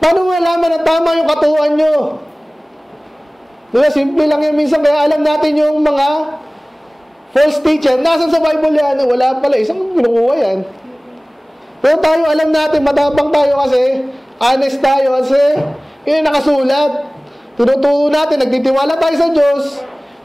Paano mo malaman na tama yung katuruan nyo? Di ba? Simple lang yan minsan. Kaya alam natin yung mga false teacher, nasan sa Bible yan? Wala pala. Isang kinukuha yan. Pero tayo, alam natin, matapang tayo kasi, honest tayo kasi, yun nakasulat. Tinuturo natin, nagtitiwala tayo sa Diyos.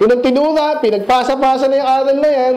Yun ang tinura, pinagpasa-pasa na yung aral na yan.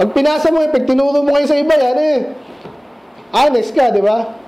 Pag pinasa mo, pag tinuro mo kayo sa iba, yan eh, honest ka, di ba?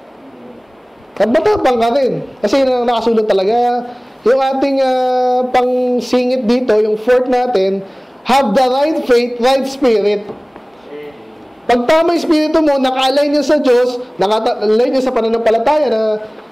At matapang ka rin. Kasi yun ang nakasulot talaga. Yung ating uh, pang-singit dito, yung fourth natin, have the right faith, right spirit. Pag tama yung spirito mo, naka-align niya sa Diyos, naka-align niya sa pananampalataya na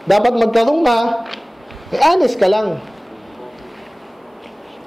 dapat magkaroon ka, eh, honest ka lang.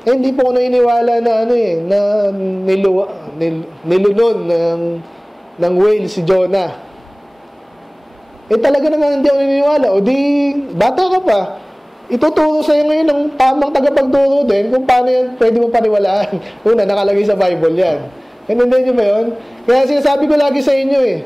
Eh, hindi po ako naniniwala na ano eh, na niluwa, nil, nilunon ng, ng whale si Jonah. Eh talaga naman hindi ako naniniwala. O di, bata ka pa. Ituturo sa'yo ngayon ng tamang tagapagturo din kung paano yan pwede mo paniwalaan. Una, nakalagay sa Bible yan. Intindihan nyo ba yun? Kaya sinasabi ko lagi sa inyo eh,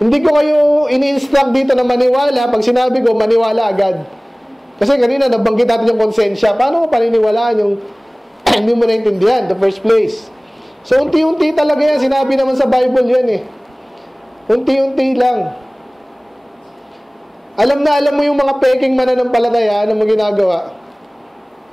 hindi ko kayo ini-instruct dito na maniwala. Pag sinabi ko, maniwala agad. Kasi kanina, nabanggit natin yung konsensya. Paano mo paniniwalaan yung hindi mo naintindihan, the first place? So, unti-unti talaga yan. Sinabi naman sa Bible yan eh. Unti-unti lang. Alam na alam mo yung mga peking mananampalataya na mo ginagawa.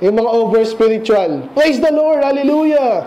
Yung mga over-spiritual. Praise the Lord! Hallelujah!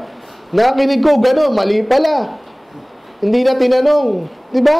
Nakinig ko, gano'n, mali pala. Hindi na tinanong. Di ba?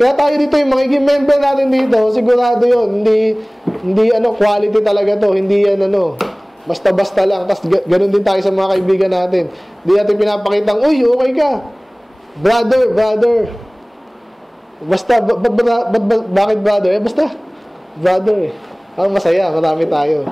Kaya tayo dito, yung magiging member natin dito, sigurado yon Hindi, hindi ano, quality talaga to. Hindi yan ano, basta-basta lang. Tapos ganoon din tayo sa mga kaibigan natin. Hindi natin pinapakitang, uy, okay ka. Brother, brother. Basta, ba, ba, ba, ba, bakit brother? Eh, basta, brother eh. Ang masaya, marami tayo.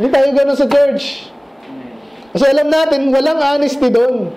Hindi tayo ganun sa church. Kasi alam natin, walang honesty doon.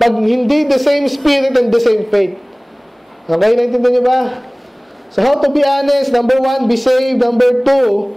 Pag hindi the same spirit and the same faith. Okay, naintindihan niyo ba? So how to be honest? Number one, be saved. Number two,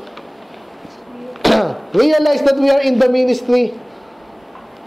realize that we are in the ministry.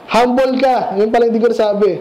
Humble ka. Yun pala hindi ko nasabi.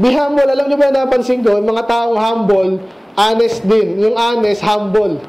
Be humble. Alam niyo ba, napansin ko, yung mga taong humble, honest din. Yung honest, humble.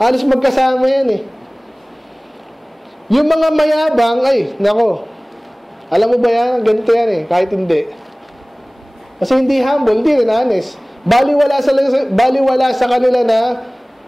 Halos magkasama yan eh. Yung mga mayabang, ay, nako, alam mo ba yan? Ganito yan eh, kahit hindi. Kasi hindi humble, hindi rin honest. Baliwala sa, baliwala sa kanila na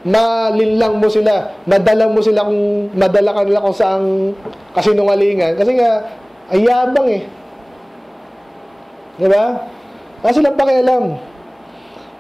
malinlang mo sila, madala mo sila kung madala kanila kung saang kasinungalingan. Kasi nga, ayabang eh. Di ba? Wala silang pakialam.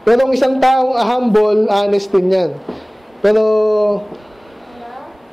Pero ang isang taong humble, honest din yan. Pero,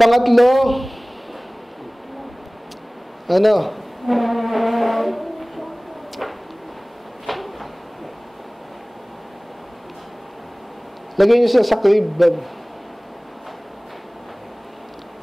pangatlo, ano? Lagay nyo siya sa crib bag.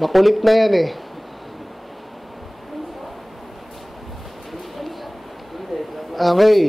Makulit na yan eh. Okay.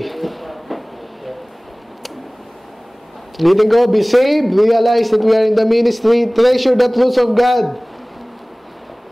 Letting go, be saved, realize that we are in the ministry, treasure the truths of God.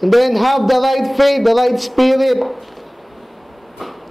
And then have the right faith, the right spirit.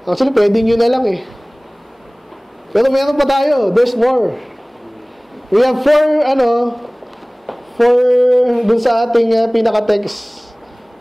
Actually, pwedeng yun na lang eh. Pero meron pa tayo. There's more. We have four, ano, four, dun sa ating uh, pinaka-text.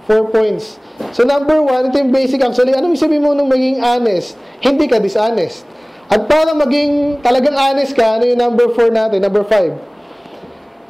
Four points. So number one, ito yung basic actually. Ano sabihin mo nung maging honest? Hindi ka dishonest. At para maging talagang honest ka, ano yung number 4 natin? Number 5.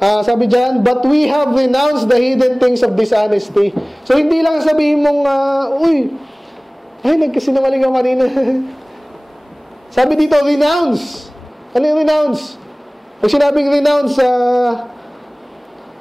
Uh, ah, sabi dyan, but we have renounced the hidden things of dishonesty. So, hindi lang sabihin mong, uh, uy, ay, nagkasinungaling ako kanina. sabi dito, renounce. Ano yung renounce? Pag sinabing renounce, uh,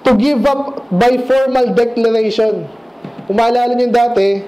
to give up by formal declaration. Kung maalala nyo dati,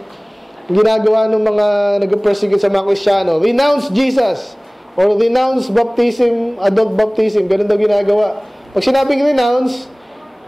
ginagawa ng mga nag-persecute sa mga Kristyano, renounce Jesus or renounce baptism, adult baptism, ganun daw ginagawa. Pag sinabing renounce,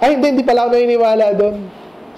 ay hindi, hindi pala ako naniniwala doon.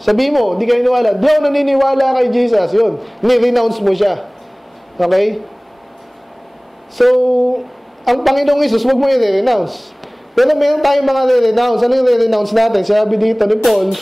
Sabi mo, hindi ka naniniwala. Di ako naniniwala kay Jesus. Yun, ni-renounce mo siya. Okay? So, ang Panginoong Isus, huwag mo i-renounce. Pero meron tayong mga re-renounce. Ano re-renounce natin? Sabi dito ni Paul,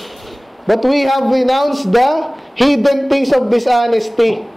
But we have renounced the hidden things of dishonesty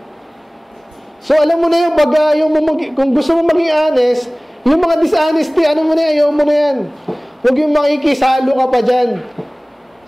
So alam mo na yung pag yung mag, kung gusto mo maging honest, yung mga dishonesty, ano mo na yan, ayaw mo na yan. Huwag yung makikisalo ka pa dyan.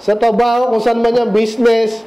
Sa trabaho, kung saan man yan, business.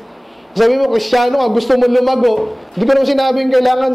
Sabi mo, kristyano ka, gusto mo lumago. Hindi ko naman sinabing kailangan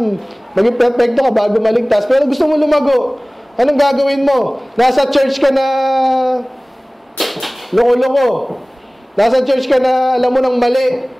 maging perfecto ka bago maligtas. Pero gusto mo lumago. Anong gagawin mo? Nasa church ka na loko-loko. Nasa church ka na alam mo ng mali.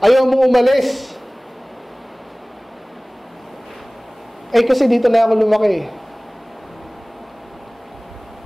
Ayaw mo umalis. Eh kasi dito na ako lumaki.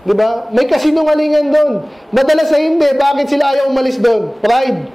Di ba? May kasinungalingan doon. Madalas sa hindi. Bakit sila ayaw umalis doon? Pride.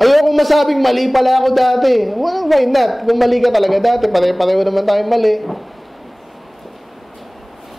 Ayoko masabing mali pala ako dati. Well, why not? Kung mali ka talaga dati, pare-pareho naman tayo mali.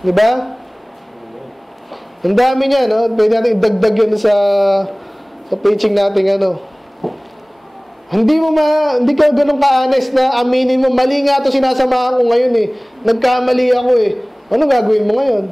Di ba? Ang dami niya, no? Pwede natin dagdag yun sa sa preaching natin, ano. Hindi mo ma, hindi ka ganun ka-honest na aminin mo, mali nga to sinasamahan ko ngayon eh. Nagkamali ako eh. Ano gagawin mo ngayon?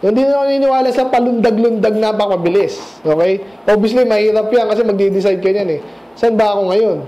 Hindi na ako naniniwala sa palundag-lundag napakabilis. Okay? Obviously, mahirap yan kasi magdi-decide ka niyan eh. Saan ba ako ngayon?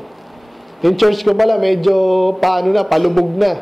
Yung church ko pala, medyo paano na, palubog na.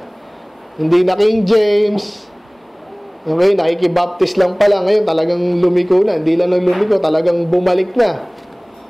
Hindi na King James. Okay, nakikibaptist lang pala. Ngayon, talagang lumiko na. Hindi lang nang lumiko, talagang bumalik na.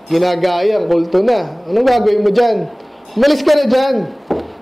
Ginagayang, kulto na. Anong gagawin mo dyan? Umalis ka na dyan.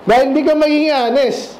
Dahil hindi ka magiging honest.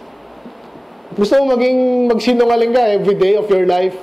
Gusto mo maging magsinungaling ka every day of your life?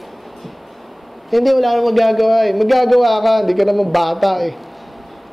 Hindi, wala kang magagawa eh. Magagawa ka, hindi ka naman bata eh.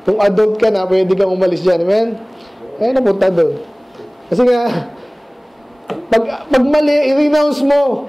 Kung adult ka na, pwede kang umalis dyan. Amen? Eh, napunta doon. Kasi nga, pag, pag mali, i-renounce mo.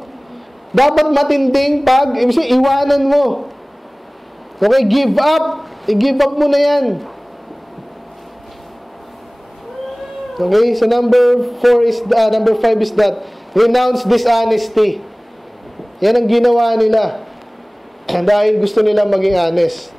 Dapat matinding pag, ibig iwanan mo. Okay, give up. I-give up mo na yan. Okay, so number 4 is, uh, number 5 is that, renounce dishonesty. Yan ang ginawa nila. Dahil gusto nila maging honest.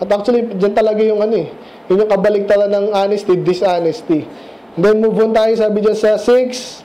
At actually, dyan talaga yung ano eh. Yun yung kabaligtaran ng honesty, dishonesty. And then move on tayo, sabi dyan sa 6.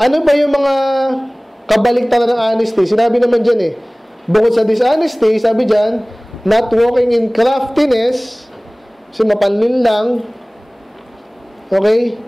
Ano ba yung mga kabaligtaran ng honesty? Sinabi naman dyan eh. Bukod sa dishonesty, sabi dyan, not walking in craftiness, kasi mapanlin lang, okay?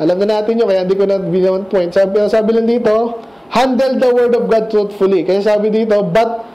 Alam na natin yun, kaya hindi ko na binawan point. Sabi, sabi lang dito, handle the word of God truthfully. Kaya sabi dito, but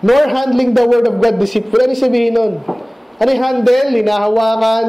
nor handling the word of God deceitfully. Ano sabihin nun? Ano handle? Hinahawakan,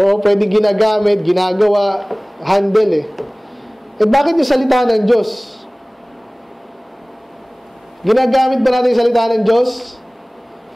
o pwede ginagamit, ginagawa, handle eh. Eh bakit yung salita ng Diyos? Ginagamit ba natin yung salita ng Diyos?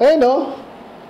Eh no?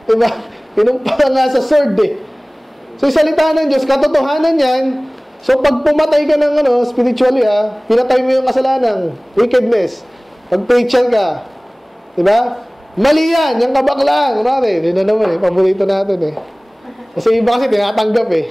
Diba? Pinumpa nga sa sword eh. So yung salita ng Diyos, katotohanan yan, So, pag pumatay ka ng ano, spiritually ha, pinatay mo yung kasalanan, wickedness. Pag preacher ka, di ba? Mali yan, yung kabaklaan. Kunwari, yun na naman eh, paborito natin eh. Kasi iba kasi tinatanggap eh.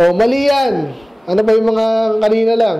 O, mali yan. Ano pa yung mga kanina lang?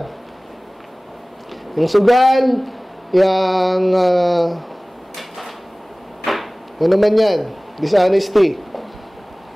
Yung sugal, yung, uh, ano naman yan? Dishonesty.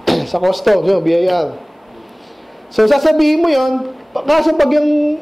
Sa custom, yun, BIR. So sasabihin mo 'yon, kaso pag yung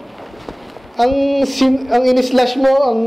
ang sin, ang inislash mo, ang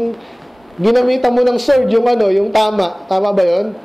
ginamitan mo ng sword, yung ano, yung tama. Tama ba 'yon?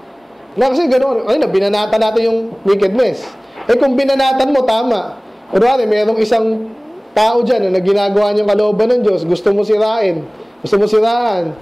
Na kasi ganoon, ay na binanatan natin yung wickedness. Eh kung binanatan mo tama. Kunwari, merong isang tao diyan na ginagawa niyang kalooban ng Diyos, gusto mo sirain, gusto mo siraan.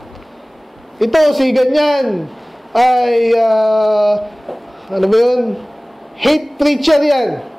Ito si ganyan ay uh, ano ba 'yun? Hate preacher 'yan.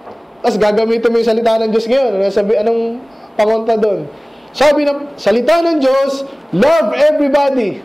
Tapos gagamitin mo yung salita ng Diyos ngayon. Ano sabi, anong pangontra doon? Sabi ng salita ng Diyos, love everybody.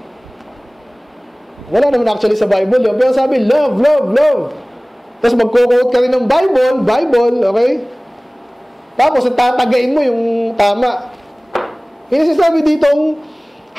Wala naman actually sa Bible yun. Pero sabi, love, love, love. Tapos magkukot ka rin ng Bible, Bible, okay? Tapos tatagain mo yung tama. Yung sinasabi ditong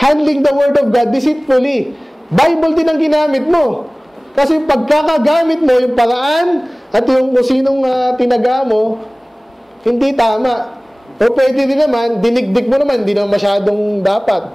handling the word of God deceitfully. Bible din ang ginamit mo. Kasi pagkakagamit mo yung paraan at yung kung sinong uh, tinaga mo, hindi tama. O pwede din naman, dinigdig mo naman, hindi naman masyadong dapat.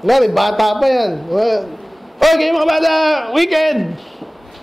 Nga, bata pa yan. Oy, kayo mga bata, wicked!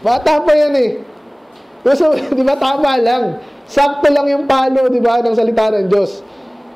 Bata pa yan eh. So, di ba, tama lang. Sakto lang yung palo, di ba, ng salita ng Diyos.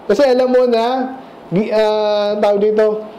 Kasi alam mo na, uh, tawag dito,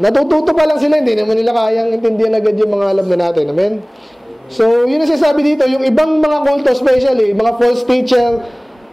Natututo pa lang sila, hindi naman nila kayang intindihan agad yung mga alam na natin. Amen? So, yun ang sasabi dito, yung ibang mga kulto especially, mga false teacher,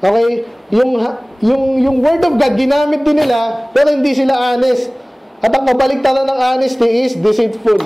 okay, yung, yung, yung word of God, ginamit din nila, pero hindi sila honest. At ang kabaliktaran ng honesty is deceitful.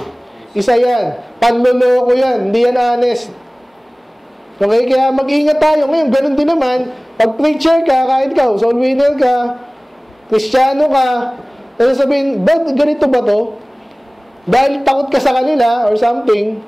Isa yan. Panloloko yan. Hindi yan honest. Okay, kaya mag-ingat tayo. Ngayon, ganun din naman, pag preacher ka, kahit ka, soul winner ka, kristyano ka, kasi sabihin, ba, ganito ba to? Dahil takot ka sa kanila or something,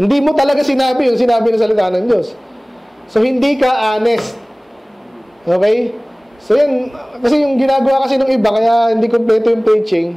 hindi mo talaga sinabi yung sinabi ng salita ng Diyos. So, hindi ka honest. Okay? So, yan. Kasi yung ginagawa kasi ng iba, kaya hindi kompleto yung preaching.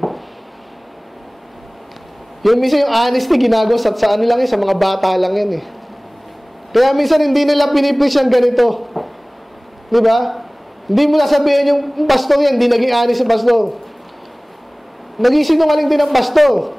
Yung minsan yung honesty, ginagawa sa, sa ano lang yun, sa mga bata lang yan eh. Kaya minsan hindi nila pinipreach yung ganito. Di ba? Hindi mo nasabihin yung pastor yan, hindi naging honest yung pastor. Naging sinungaling din ang pastor.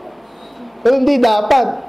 Pero hindi dapat.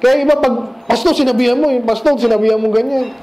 Kaya iba pag, pastor, sinabihan mo, yung pastor, sinabihan mo ganyan.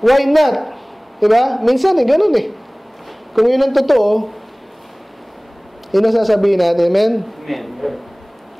Why not? Diba? Minsan eh, ganun eh. Kung yun ang totoo, yun ang sasabihin natin. Amen? Amen.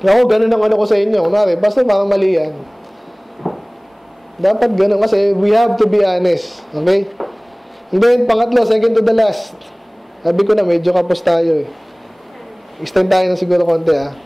Ako, ganun ang ano ko sa inyo. Kunwari, pastor, parang mali yan. Dapat ganun kasi we have to be honest. Okay? And then, pangatlo, second to the last. Sabi ko na, medyo kapos tayo eh. Extend tayo na siguro konti ah.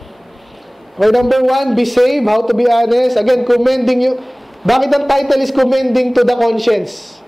Okay, number one, be saved. How to be honest. Again, commending you. Bakit ang title is commending to the conscience?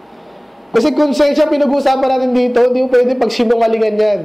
Kasi konsensya pinag-uusapan natin dito, hindi mo pwede pag sinungalingan yan.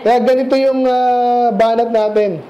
Kaya ganito yung uh, banat natin.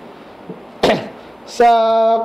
Sa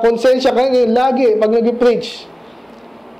konsensya ka ngayon, lagi, pag nag-preach,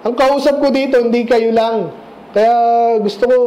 ang kausap ko dito, hindi kayo lang. Kaya gusto ko,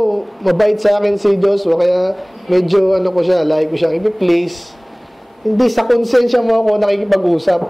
mabait sa akin si Joshua, kaya medyo ano ko siya, like ko siyang i-please. Hindi, sa konsensya mo ako nakikipag-usap.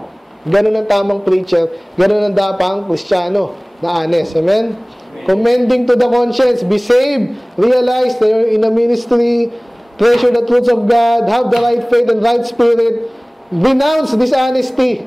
Ganun ang tamang preacher. Ganun ang dapang kristyano na honest. Amen? Commending to the conscience, be saved, realize that you're in a ministry, treasure the truths of God, have the right faith and right spirit, renounce dishonesty,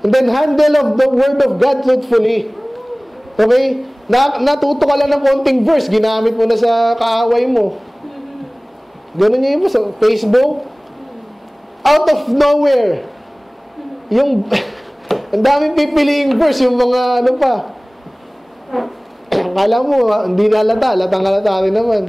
and then handle of the word of God truthfully. Okay? Na, natuto ka lang ng konting verse, ginamit mo na sa kaaway mo. Ganun yung iba sa Facebook, out of nowhere, yung, ang daming pipiliing verse, yung mga ano pa. Kala mo, ah, hindi nalata, latang halata rin naman.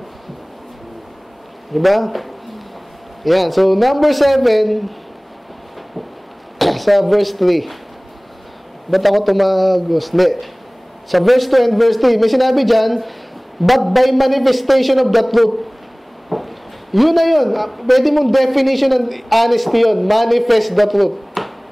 Diba? Yan. So, number seven, sa verse 3. Ba't ako tumagos? Hindi. Sa verse 2 and verse 3, may sinabi dyan, but by manifestation of the truth, yun na yun. Ah, pwede mong definition ng honesty yun. Manifest the truth.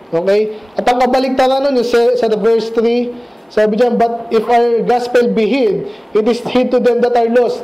Okay? At ang kabaligtaran nun, sa, sa the verse 3, sabi dyan, But if our gospel be hid, it is hid to them that are lost.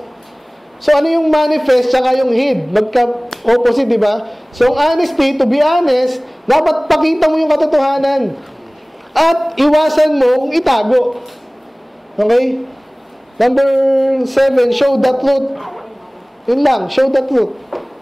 So, ano yung manifest, tsaka yung hid? Magka-opposite, di ba? So, ang honesty, to be honest, dapat pakita mo yung katotohanan. At iwasan mo kung itago. Okay? Number seven, show the truth yun lang, show the truth.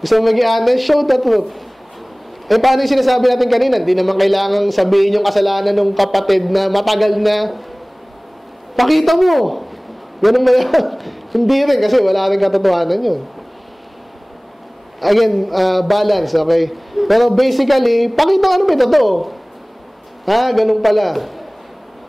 Gusto mo maging honest, show the truth. Eh, paano yung sinasabi natin kanina? Hindi naman kailangang sabihin yung kasalanan ng kapatid na matagal na. Pakita mo. Ganun ba yun? Hindi rin kasi wala rin katotohanan yun. Again, uh, balance, okay? Pero basically, pakita ano may totoo. Ha, ganun pala.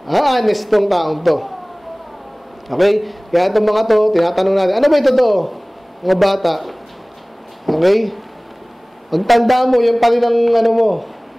Ha, honest tong taong to. Okay? Kaya itong mga to, tinatanong natin, ano ba yung totoo? mga bata. Okay? Pagtanda mo, yan pa rin ang ano mo,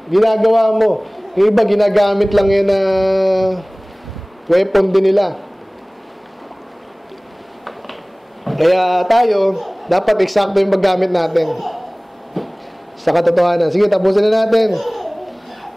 ginagawa mo. Yung iba, ginagamit lang yan na weapon din nila. Kaya tayo, dapat eksakto yung paggamit natin. Sa katotohanan. Sige, tapusin na natin.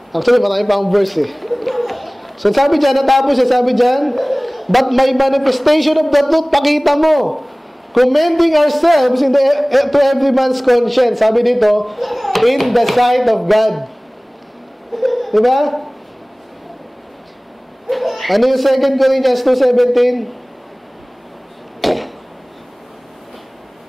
Actually, marami pa ang verse eh. So sabi dyan, natapos siya, sabi dyan, But my manifestation of the truth, pakita mo commending ourselves in the, to every man's conscience. Sabi dito, in the sight of God. Diba? Ano yung 2 Corinthians 2.17?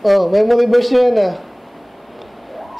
Oh, memory verse yun ah.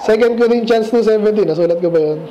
2 Corinthians 2.17. Nasulat ko ba yun?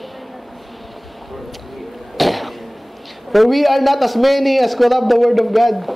For we are not as many as corrupt the word of God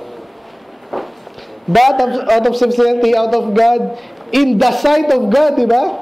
But out of sincerity, out of God, in the sight of God, di ba?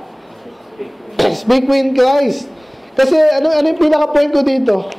Speak in Christ. Kasi ano, ano yung pinaka-point ko dito?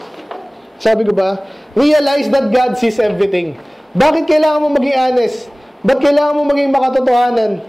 Sabi ko ba? Realize that God sees everything. Bakit kailangan mo maging honest? Ba't kailangan mo maging makatotohanan?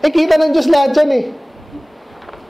Eh, kita ng Diyos lahat yan eh.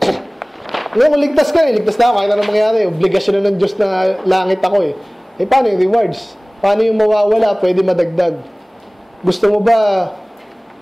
Yung kung ligtas ka eh, ligtas na ako, kahit anong mangyari, obligasyon na ng Diyos na langit ako eh. Eh, paano yung rewards? Paano yung mawawala, pwede madagdag? Gusto mo ba,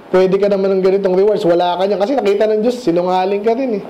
pwede ka naman ng ganitong rewards? Wala ka niya. Kasi nakita ng Diyos, sinungaling ka din eh.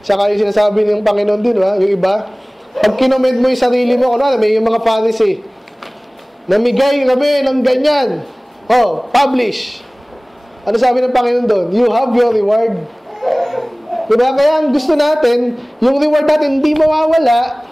Saka yung sinasabi ng Panginoon din, ha? yung iba, pag kinoment mo yung sarili mo, ano, may yung mga Pharisee, namigay kami ng ganyan. Oh, publish. Ano sabi ng Panginoon doon? You have your reward. Diba? Kaya ang gusto natin, yung reward natin hindi mawawala,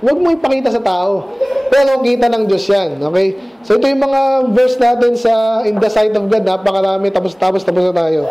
huwag mo ipakita sa tao. Pero kita ng Diyos yan. Okay? So ito yung mga verse natin sa In the sight of God. Napakarami. Tapos tapos tapos na tayo.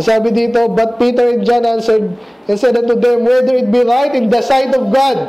Sabi dito, But Peter and John answered and said unto them, Whether it be right in the sight of God,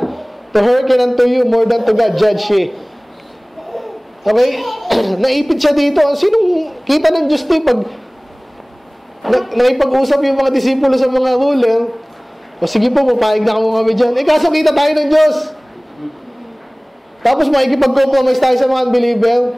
to hearken unto you more than to God, judge ye. Okay? Naipit siya dito. Sinong kita ng Diyos to pag na, nakipag-usap yung mga disipulo sa mga ruler, o sige po, papayag na kamo kami dyan. Eh kaso kita tayo ng Diyos. Tapos makikipag-compromise tayo sa mga unbeliever.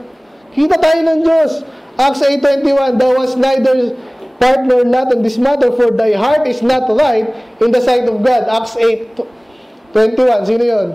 Kita tayo ng Diyos. Acts 8.21, Thou was neither partner not in this matter, for thy heart is not right in the sight of God. Acts 8.21, sino yon?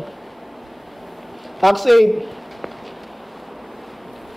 Acts 8.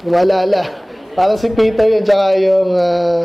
Malala. Parang si Peter yun, tsaka yung, uh,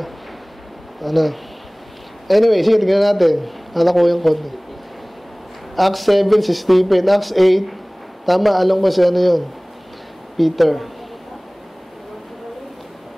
ano. Anyway, sige, tingnan natin. Anak ko yung konti. Acts 7, si Stephen. Acts 8, tama, alam ko si ano yun. Peter.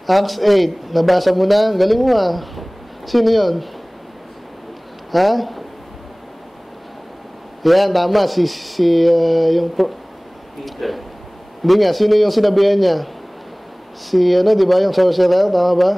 Acts 8, nabasa mo na? Galing mo ah. Sino yun? Ha? Yan, tama. Si, si uh, yung... Pro- Peter. Hindi nga, sino yung sinabihan niya? Si ano, di ba, yung sorcerer, tama ba?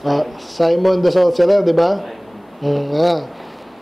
Ah, Simon the sorcerer, di ba? Hmm, ah.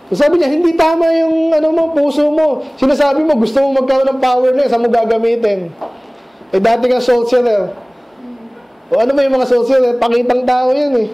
Sabi niya, hindi tama yung ano mo, puso mo. Sinasabi mo, gusto mo magkaroon ng power na saan mo gagamitin? Eh, dati kang sorcerer. O ano ba yung mga sorcerer? Pakitang tao yan eh.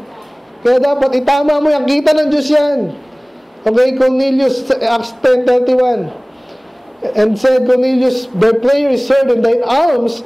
Kaya dapat itama mo yan. Kita ng Diyos yan. Okay, Cornelius, Acts 10.31 and said Cornelius, Their prayer is heard, and thine arms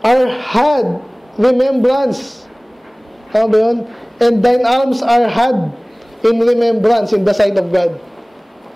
are had remembrance. Tama ba yun? And thine arms are had in remembrance in the sight of God.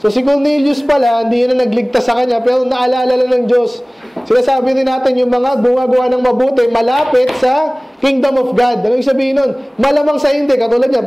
So si Cornelius pala, hindi na nagligtas sa kanya, pero naalala lang ng Diyos. Sinasabi din natin yung mga gumagawa ng mabuti, malapit sa kingdom of God. Ano yung sabihin nun? Malamang sa hindi, katulad niya,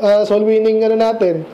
uh, soul winning ano natin.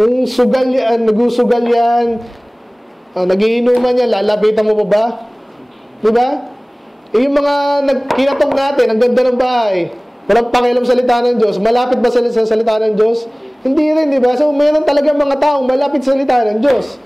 Kung sugal yan, nagusugal yan, Uh, nagiinuman yan, lalapitan mo pa ba? Di ba? Eh, yung mga nagkinatok natin, ang ganda ng bahay, walang pakialam salita ng Diyos, malapit ba sa, sa salita ng Diyos? Hindi rin, di ba? So, mayroon talaga mga taong malapit sa salita ng Diyos.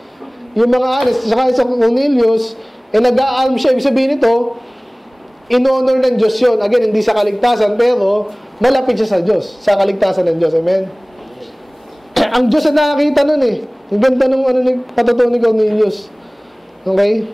Yung mga honest, saka sa Cornelius, eh, nag-a-arm siya. Ibig sabihin nito, in-honor ng Diyos yun. Again, hindi sa kaligtasan, pero malapit siya sa Diyos, sa kaligtasan ng Diyos. Amen? ang Diyos na nakakita nun eh. Ang ganda nung ano, patutuo ni Cornelius. Okay?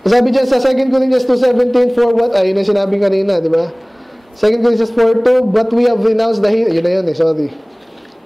Sabi dyan sa 2 Corinthians 2.17, for what? Ay, yun ang sinabi kanina, di ba? 2 Corinthians 4.2, but we have renounced the... Yun na yun eh, sorry.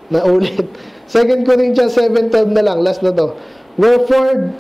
Naulit. 2 Corinthians 7.12 na lang, last na to. Wherefore,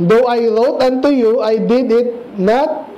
though I wrote unto you, I did it not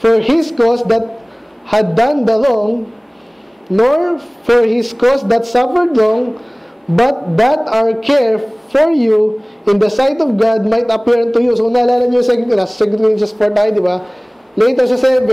for his cause that had done the wrong, nor for his cause that suffered wrong, but that our care for you in the sight of God might appear unto you. So, naalala nyo sa 2 Corinthians 4 tayo, di ba? Later sa 7,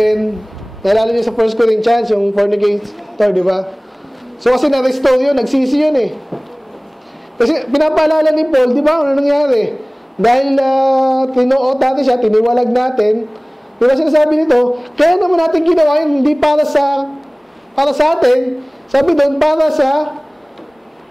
naalala nyo sa 1 Corinthians, yung fornicator, di ba? So, kasi na-restore yun, nagsisi yun eh. Kasi pinapaalala ni Paul, di ba, ano nangyari? Dahil uh, tinuot natin siya, tiniwalag natin, di ba sinasabi nito, kaya naman natin ginawa yun, hindi para sa para sa atin, sabi doon, para sa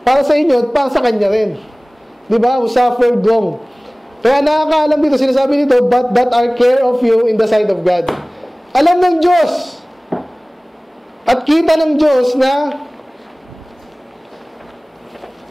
para sa inyo at para sa kanya rin. Di ba? Who suffered wrong. Kaya nakakaalam dito, sinasabi dito, but that are care of you in the sight of God. Alam ng Diyos. At kita ng Diyos na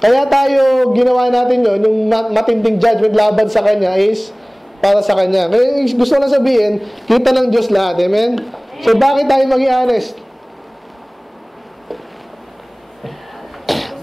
kaya tayo ginawa natin yon yung matinding judgment laban sa Kanya is para sa Kanya. Kaya gusto lang sabihin, kita ng Diyos lahat. Amen? So bakit tayo maging honest?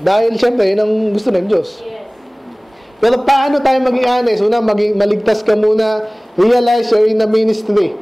Dahil siyempre, yun ang gusto ng Diyos. Pero paano tayo maging honest? Una, maging, maligtas ka muna. Realize you're in the ministry.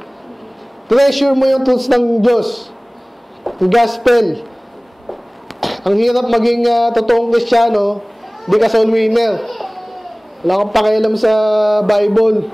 Treasure mo yung tools ng Diyos. Gospel. Ang hirap maging uh, totoong kristyano, hindi ka soul winner. Wala kang pakialam sa Bible.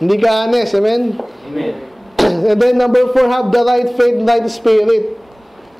Hindi ka honest. Amen? Amen. And then number four, have the right faith, right spirit.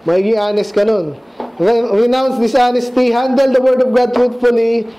Magiging honest ka nun. Renounce dishonesty, handle the word of God truthfully,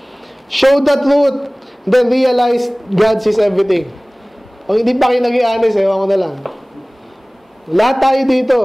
show the truth, then realize God sees everything. Kung hindi pa kayo naging honest, ewan ko na lang. Lahat tayo dito.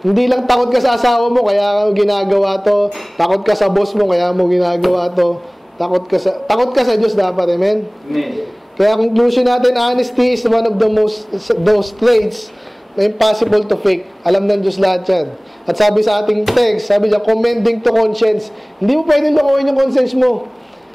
Hindi lang takot ka sa asawa mo, kaya ka ginagawa to. Takot ka sa boss mo, kaya mo ginagawa to. Takot ka sa, takot ka sa Diyos dapat, amen? Amen. Kaya conclusion natin, honesty is one of the most, those traits na impossible to fake. Alam ng Diyos lahat yan. At sabi sa ating text, sabi niya, commending to conscience. Hindi mo pwedeng lokohin yung conscience mo.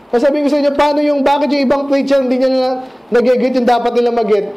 Kasi sabi ko sa inyo, paano yung, bakit yung ibang preacher hindi niya na nag-get yung dapat nila mag-get?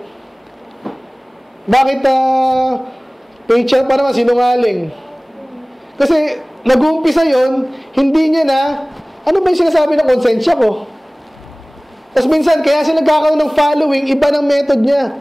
Bakit, ah, preacher pa naman, sinungaling? Kasi, nag-uumpisa yon hindi niya na, ano ba yung sinasabi ng konsensya ko? Tapos minsan, kaya siya nagkakaroon ng following, iba ng method niya.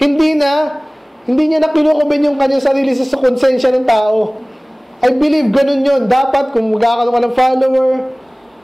Hindi na, hindi niya na kinukumin yung kanyang sarili sa konsensya ng tao. I believe ganun yon Dapat kung magkakaroon ka ng follower,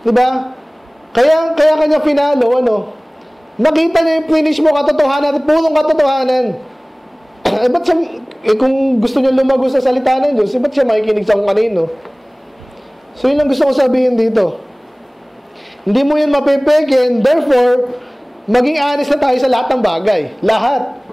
di ba? Kaya, kaya kanya finalo, ano? Nakita niya yung finish mo, katotohanan, pulong katotohanan. eh, ba't siya, eh, kung gusto niya lumago sa salita ng Diyos, eh, ba't siya makikinig sa kung kanino? So, yun lang gusto ko sabihin dito. Hindi mo yan mapepeke and therefore, maging honest na tayo sa lahat ng bagay. Lahat.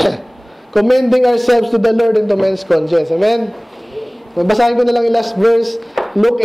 Commending ourselves to the Lord and to men's conscience. Amen? Basahin ko na lang yung last verse. Luke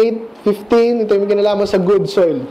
8.15. Ito yung kinalaman sa good soil.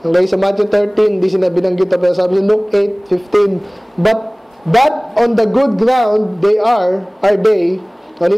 Okay, sa Matthew 13, hindi sinabi ng gito, pero sabi sa Luke 8.15, But, but on the good ground, they are, are they, but,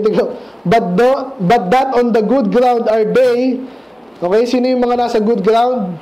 do, but that on the good ground are they, Okay, sino yung mga nasa good ground?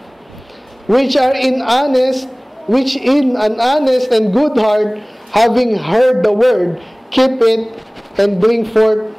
Which are in honest, which in an honest and good heart, having heard the word, keep it and bring forth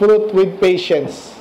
fruit with patience.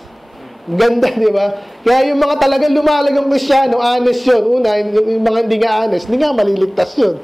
Ganda, di ba? Kaya yung mga talagang lumalagang kristyano, honest yun. Una, yung, yung mga hindi nga honest, hindi nga maliligtas yun.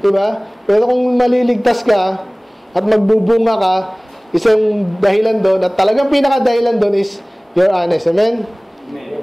Di ba? Pero kung maliligtas ka at magbubunga ka, isang dahilan doon, at talagang pinaka-dahilan doon is you're honest. Amen?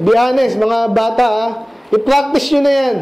Be honest, mga bata, ah. i-practice nyo na yan.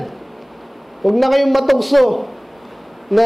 Huwag na kayong matugso na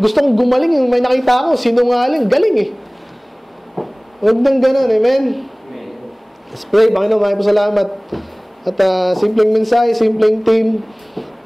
gusto kong gumaling yung may nakita ako, sinungaling, galing eh. Huwag nang ganun, amen? Let's pray, Panginoon, maraming salamat. At uh, simpleng mensahe, simpleng team.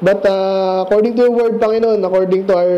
But uh, according to your word, Panginoon, according to our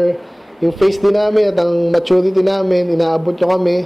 yung face din namin at ang maturity namin, inaabot nyo kami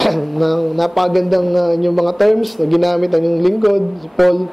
ng napagandang uh, inyong mga terms na ginamit ang inyong lingkod, Paul,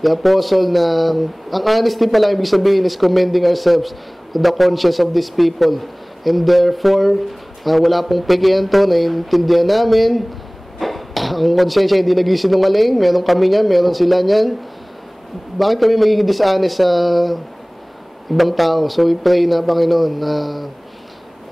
the apostle, na ang honesty pala ibig sabihin is commending ourselves to the conscience of these people. And therefore, uh, wala pong pekean to, naiintindihan namin, ang konsensya hindi naging sinungaling, meron kami niyan, meron sila niyan. Bakit kami magiging dishonest sa ibang tao? So we pray na Panginoon na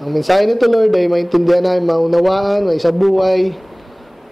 ang mensahe nito, Lord, ay maintindihan namin, maunawaan, may isa buhay.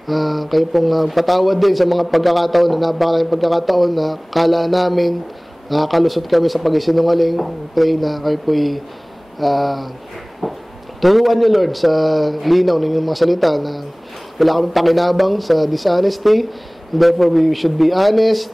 Uh, kayo pong uh, patawad din sa mga pagkakataon na napakaraming pagkakataon na kala namin nakakalusot kami sa pag-isinungaling. Pray na kayo po'y uh, turuan niyo, Lord, sa linaw ng mga salita na wala kami pakinabang sa dishonesty. Therefore, we should be honest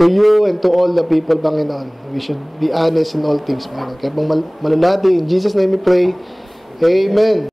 to you and to all the people, Panginoon. We should be honest in all things, Panginoon. Kaya pong mal- malulati, in Jesus' name we pray. Amen.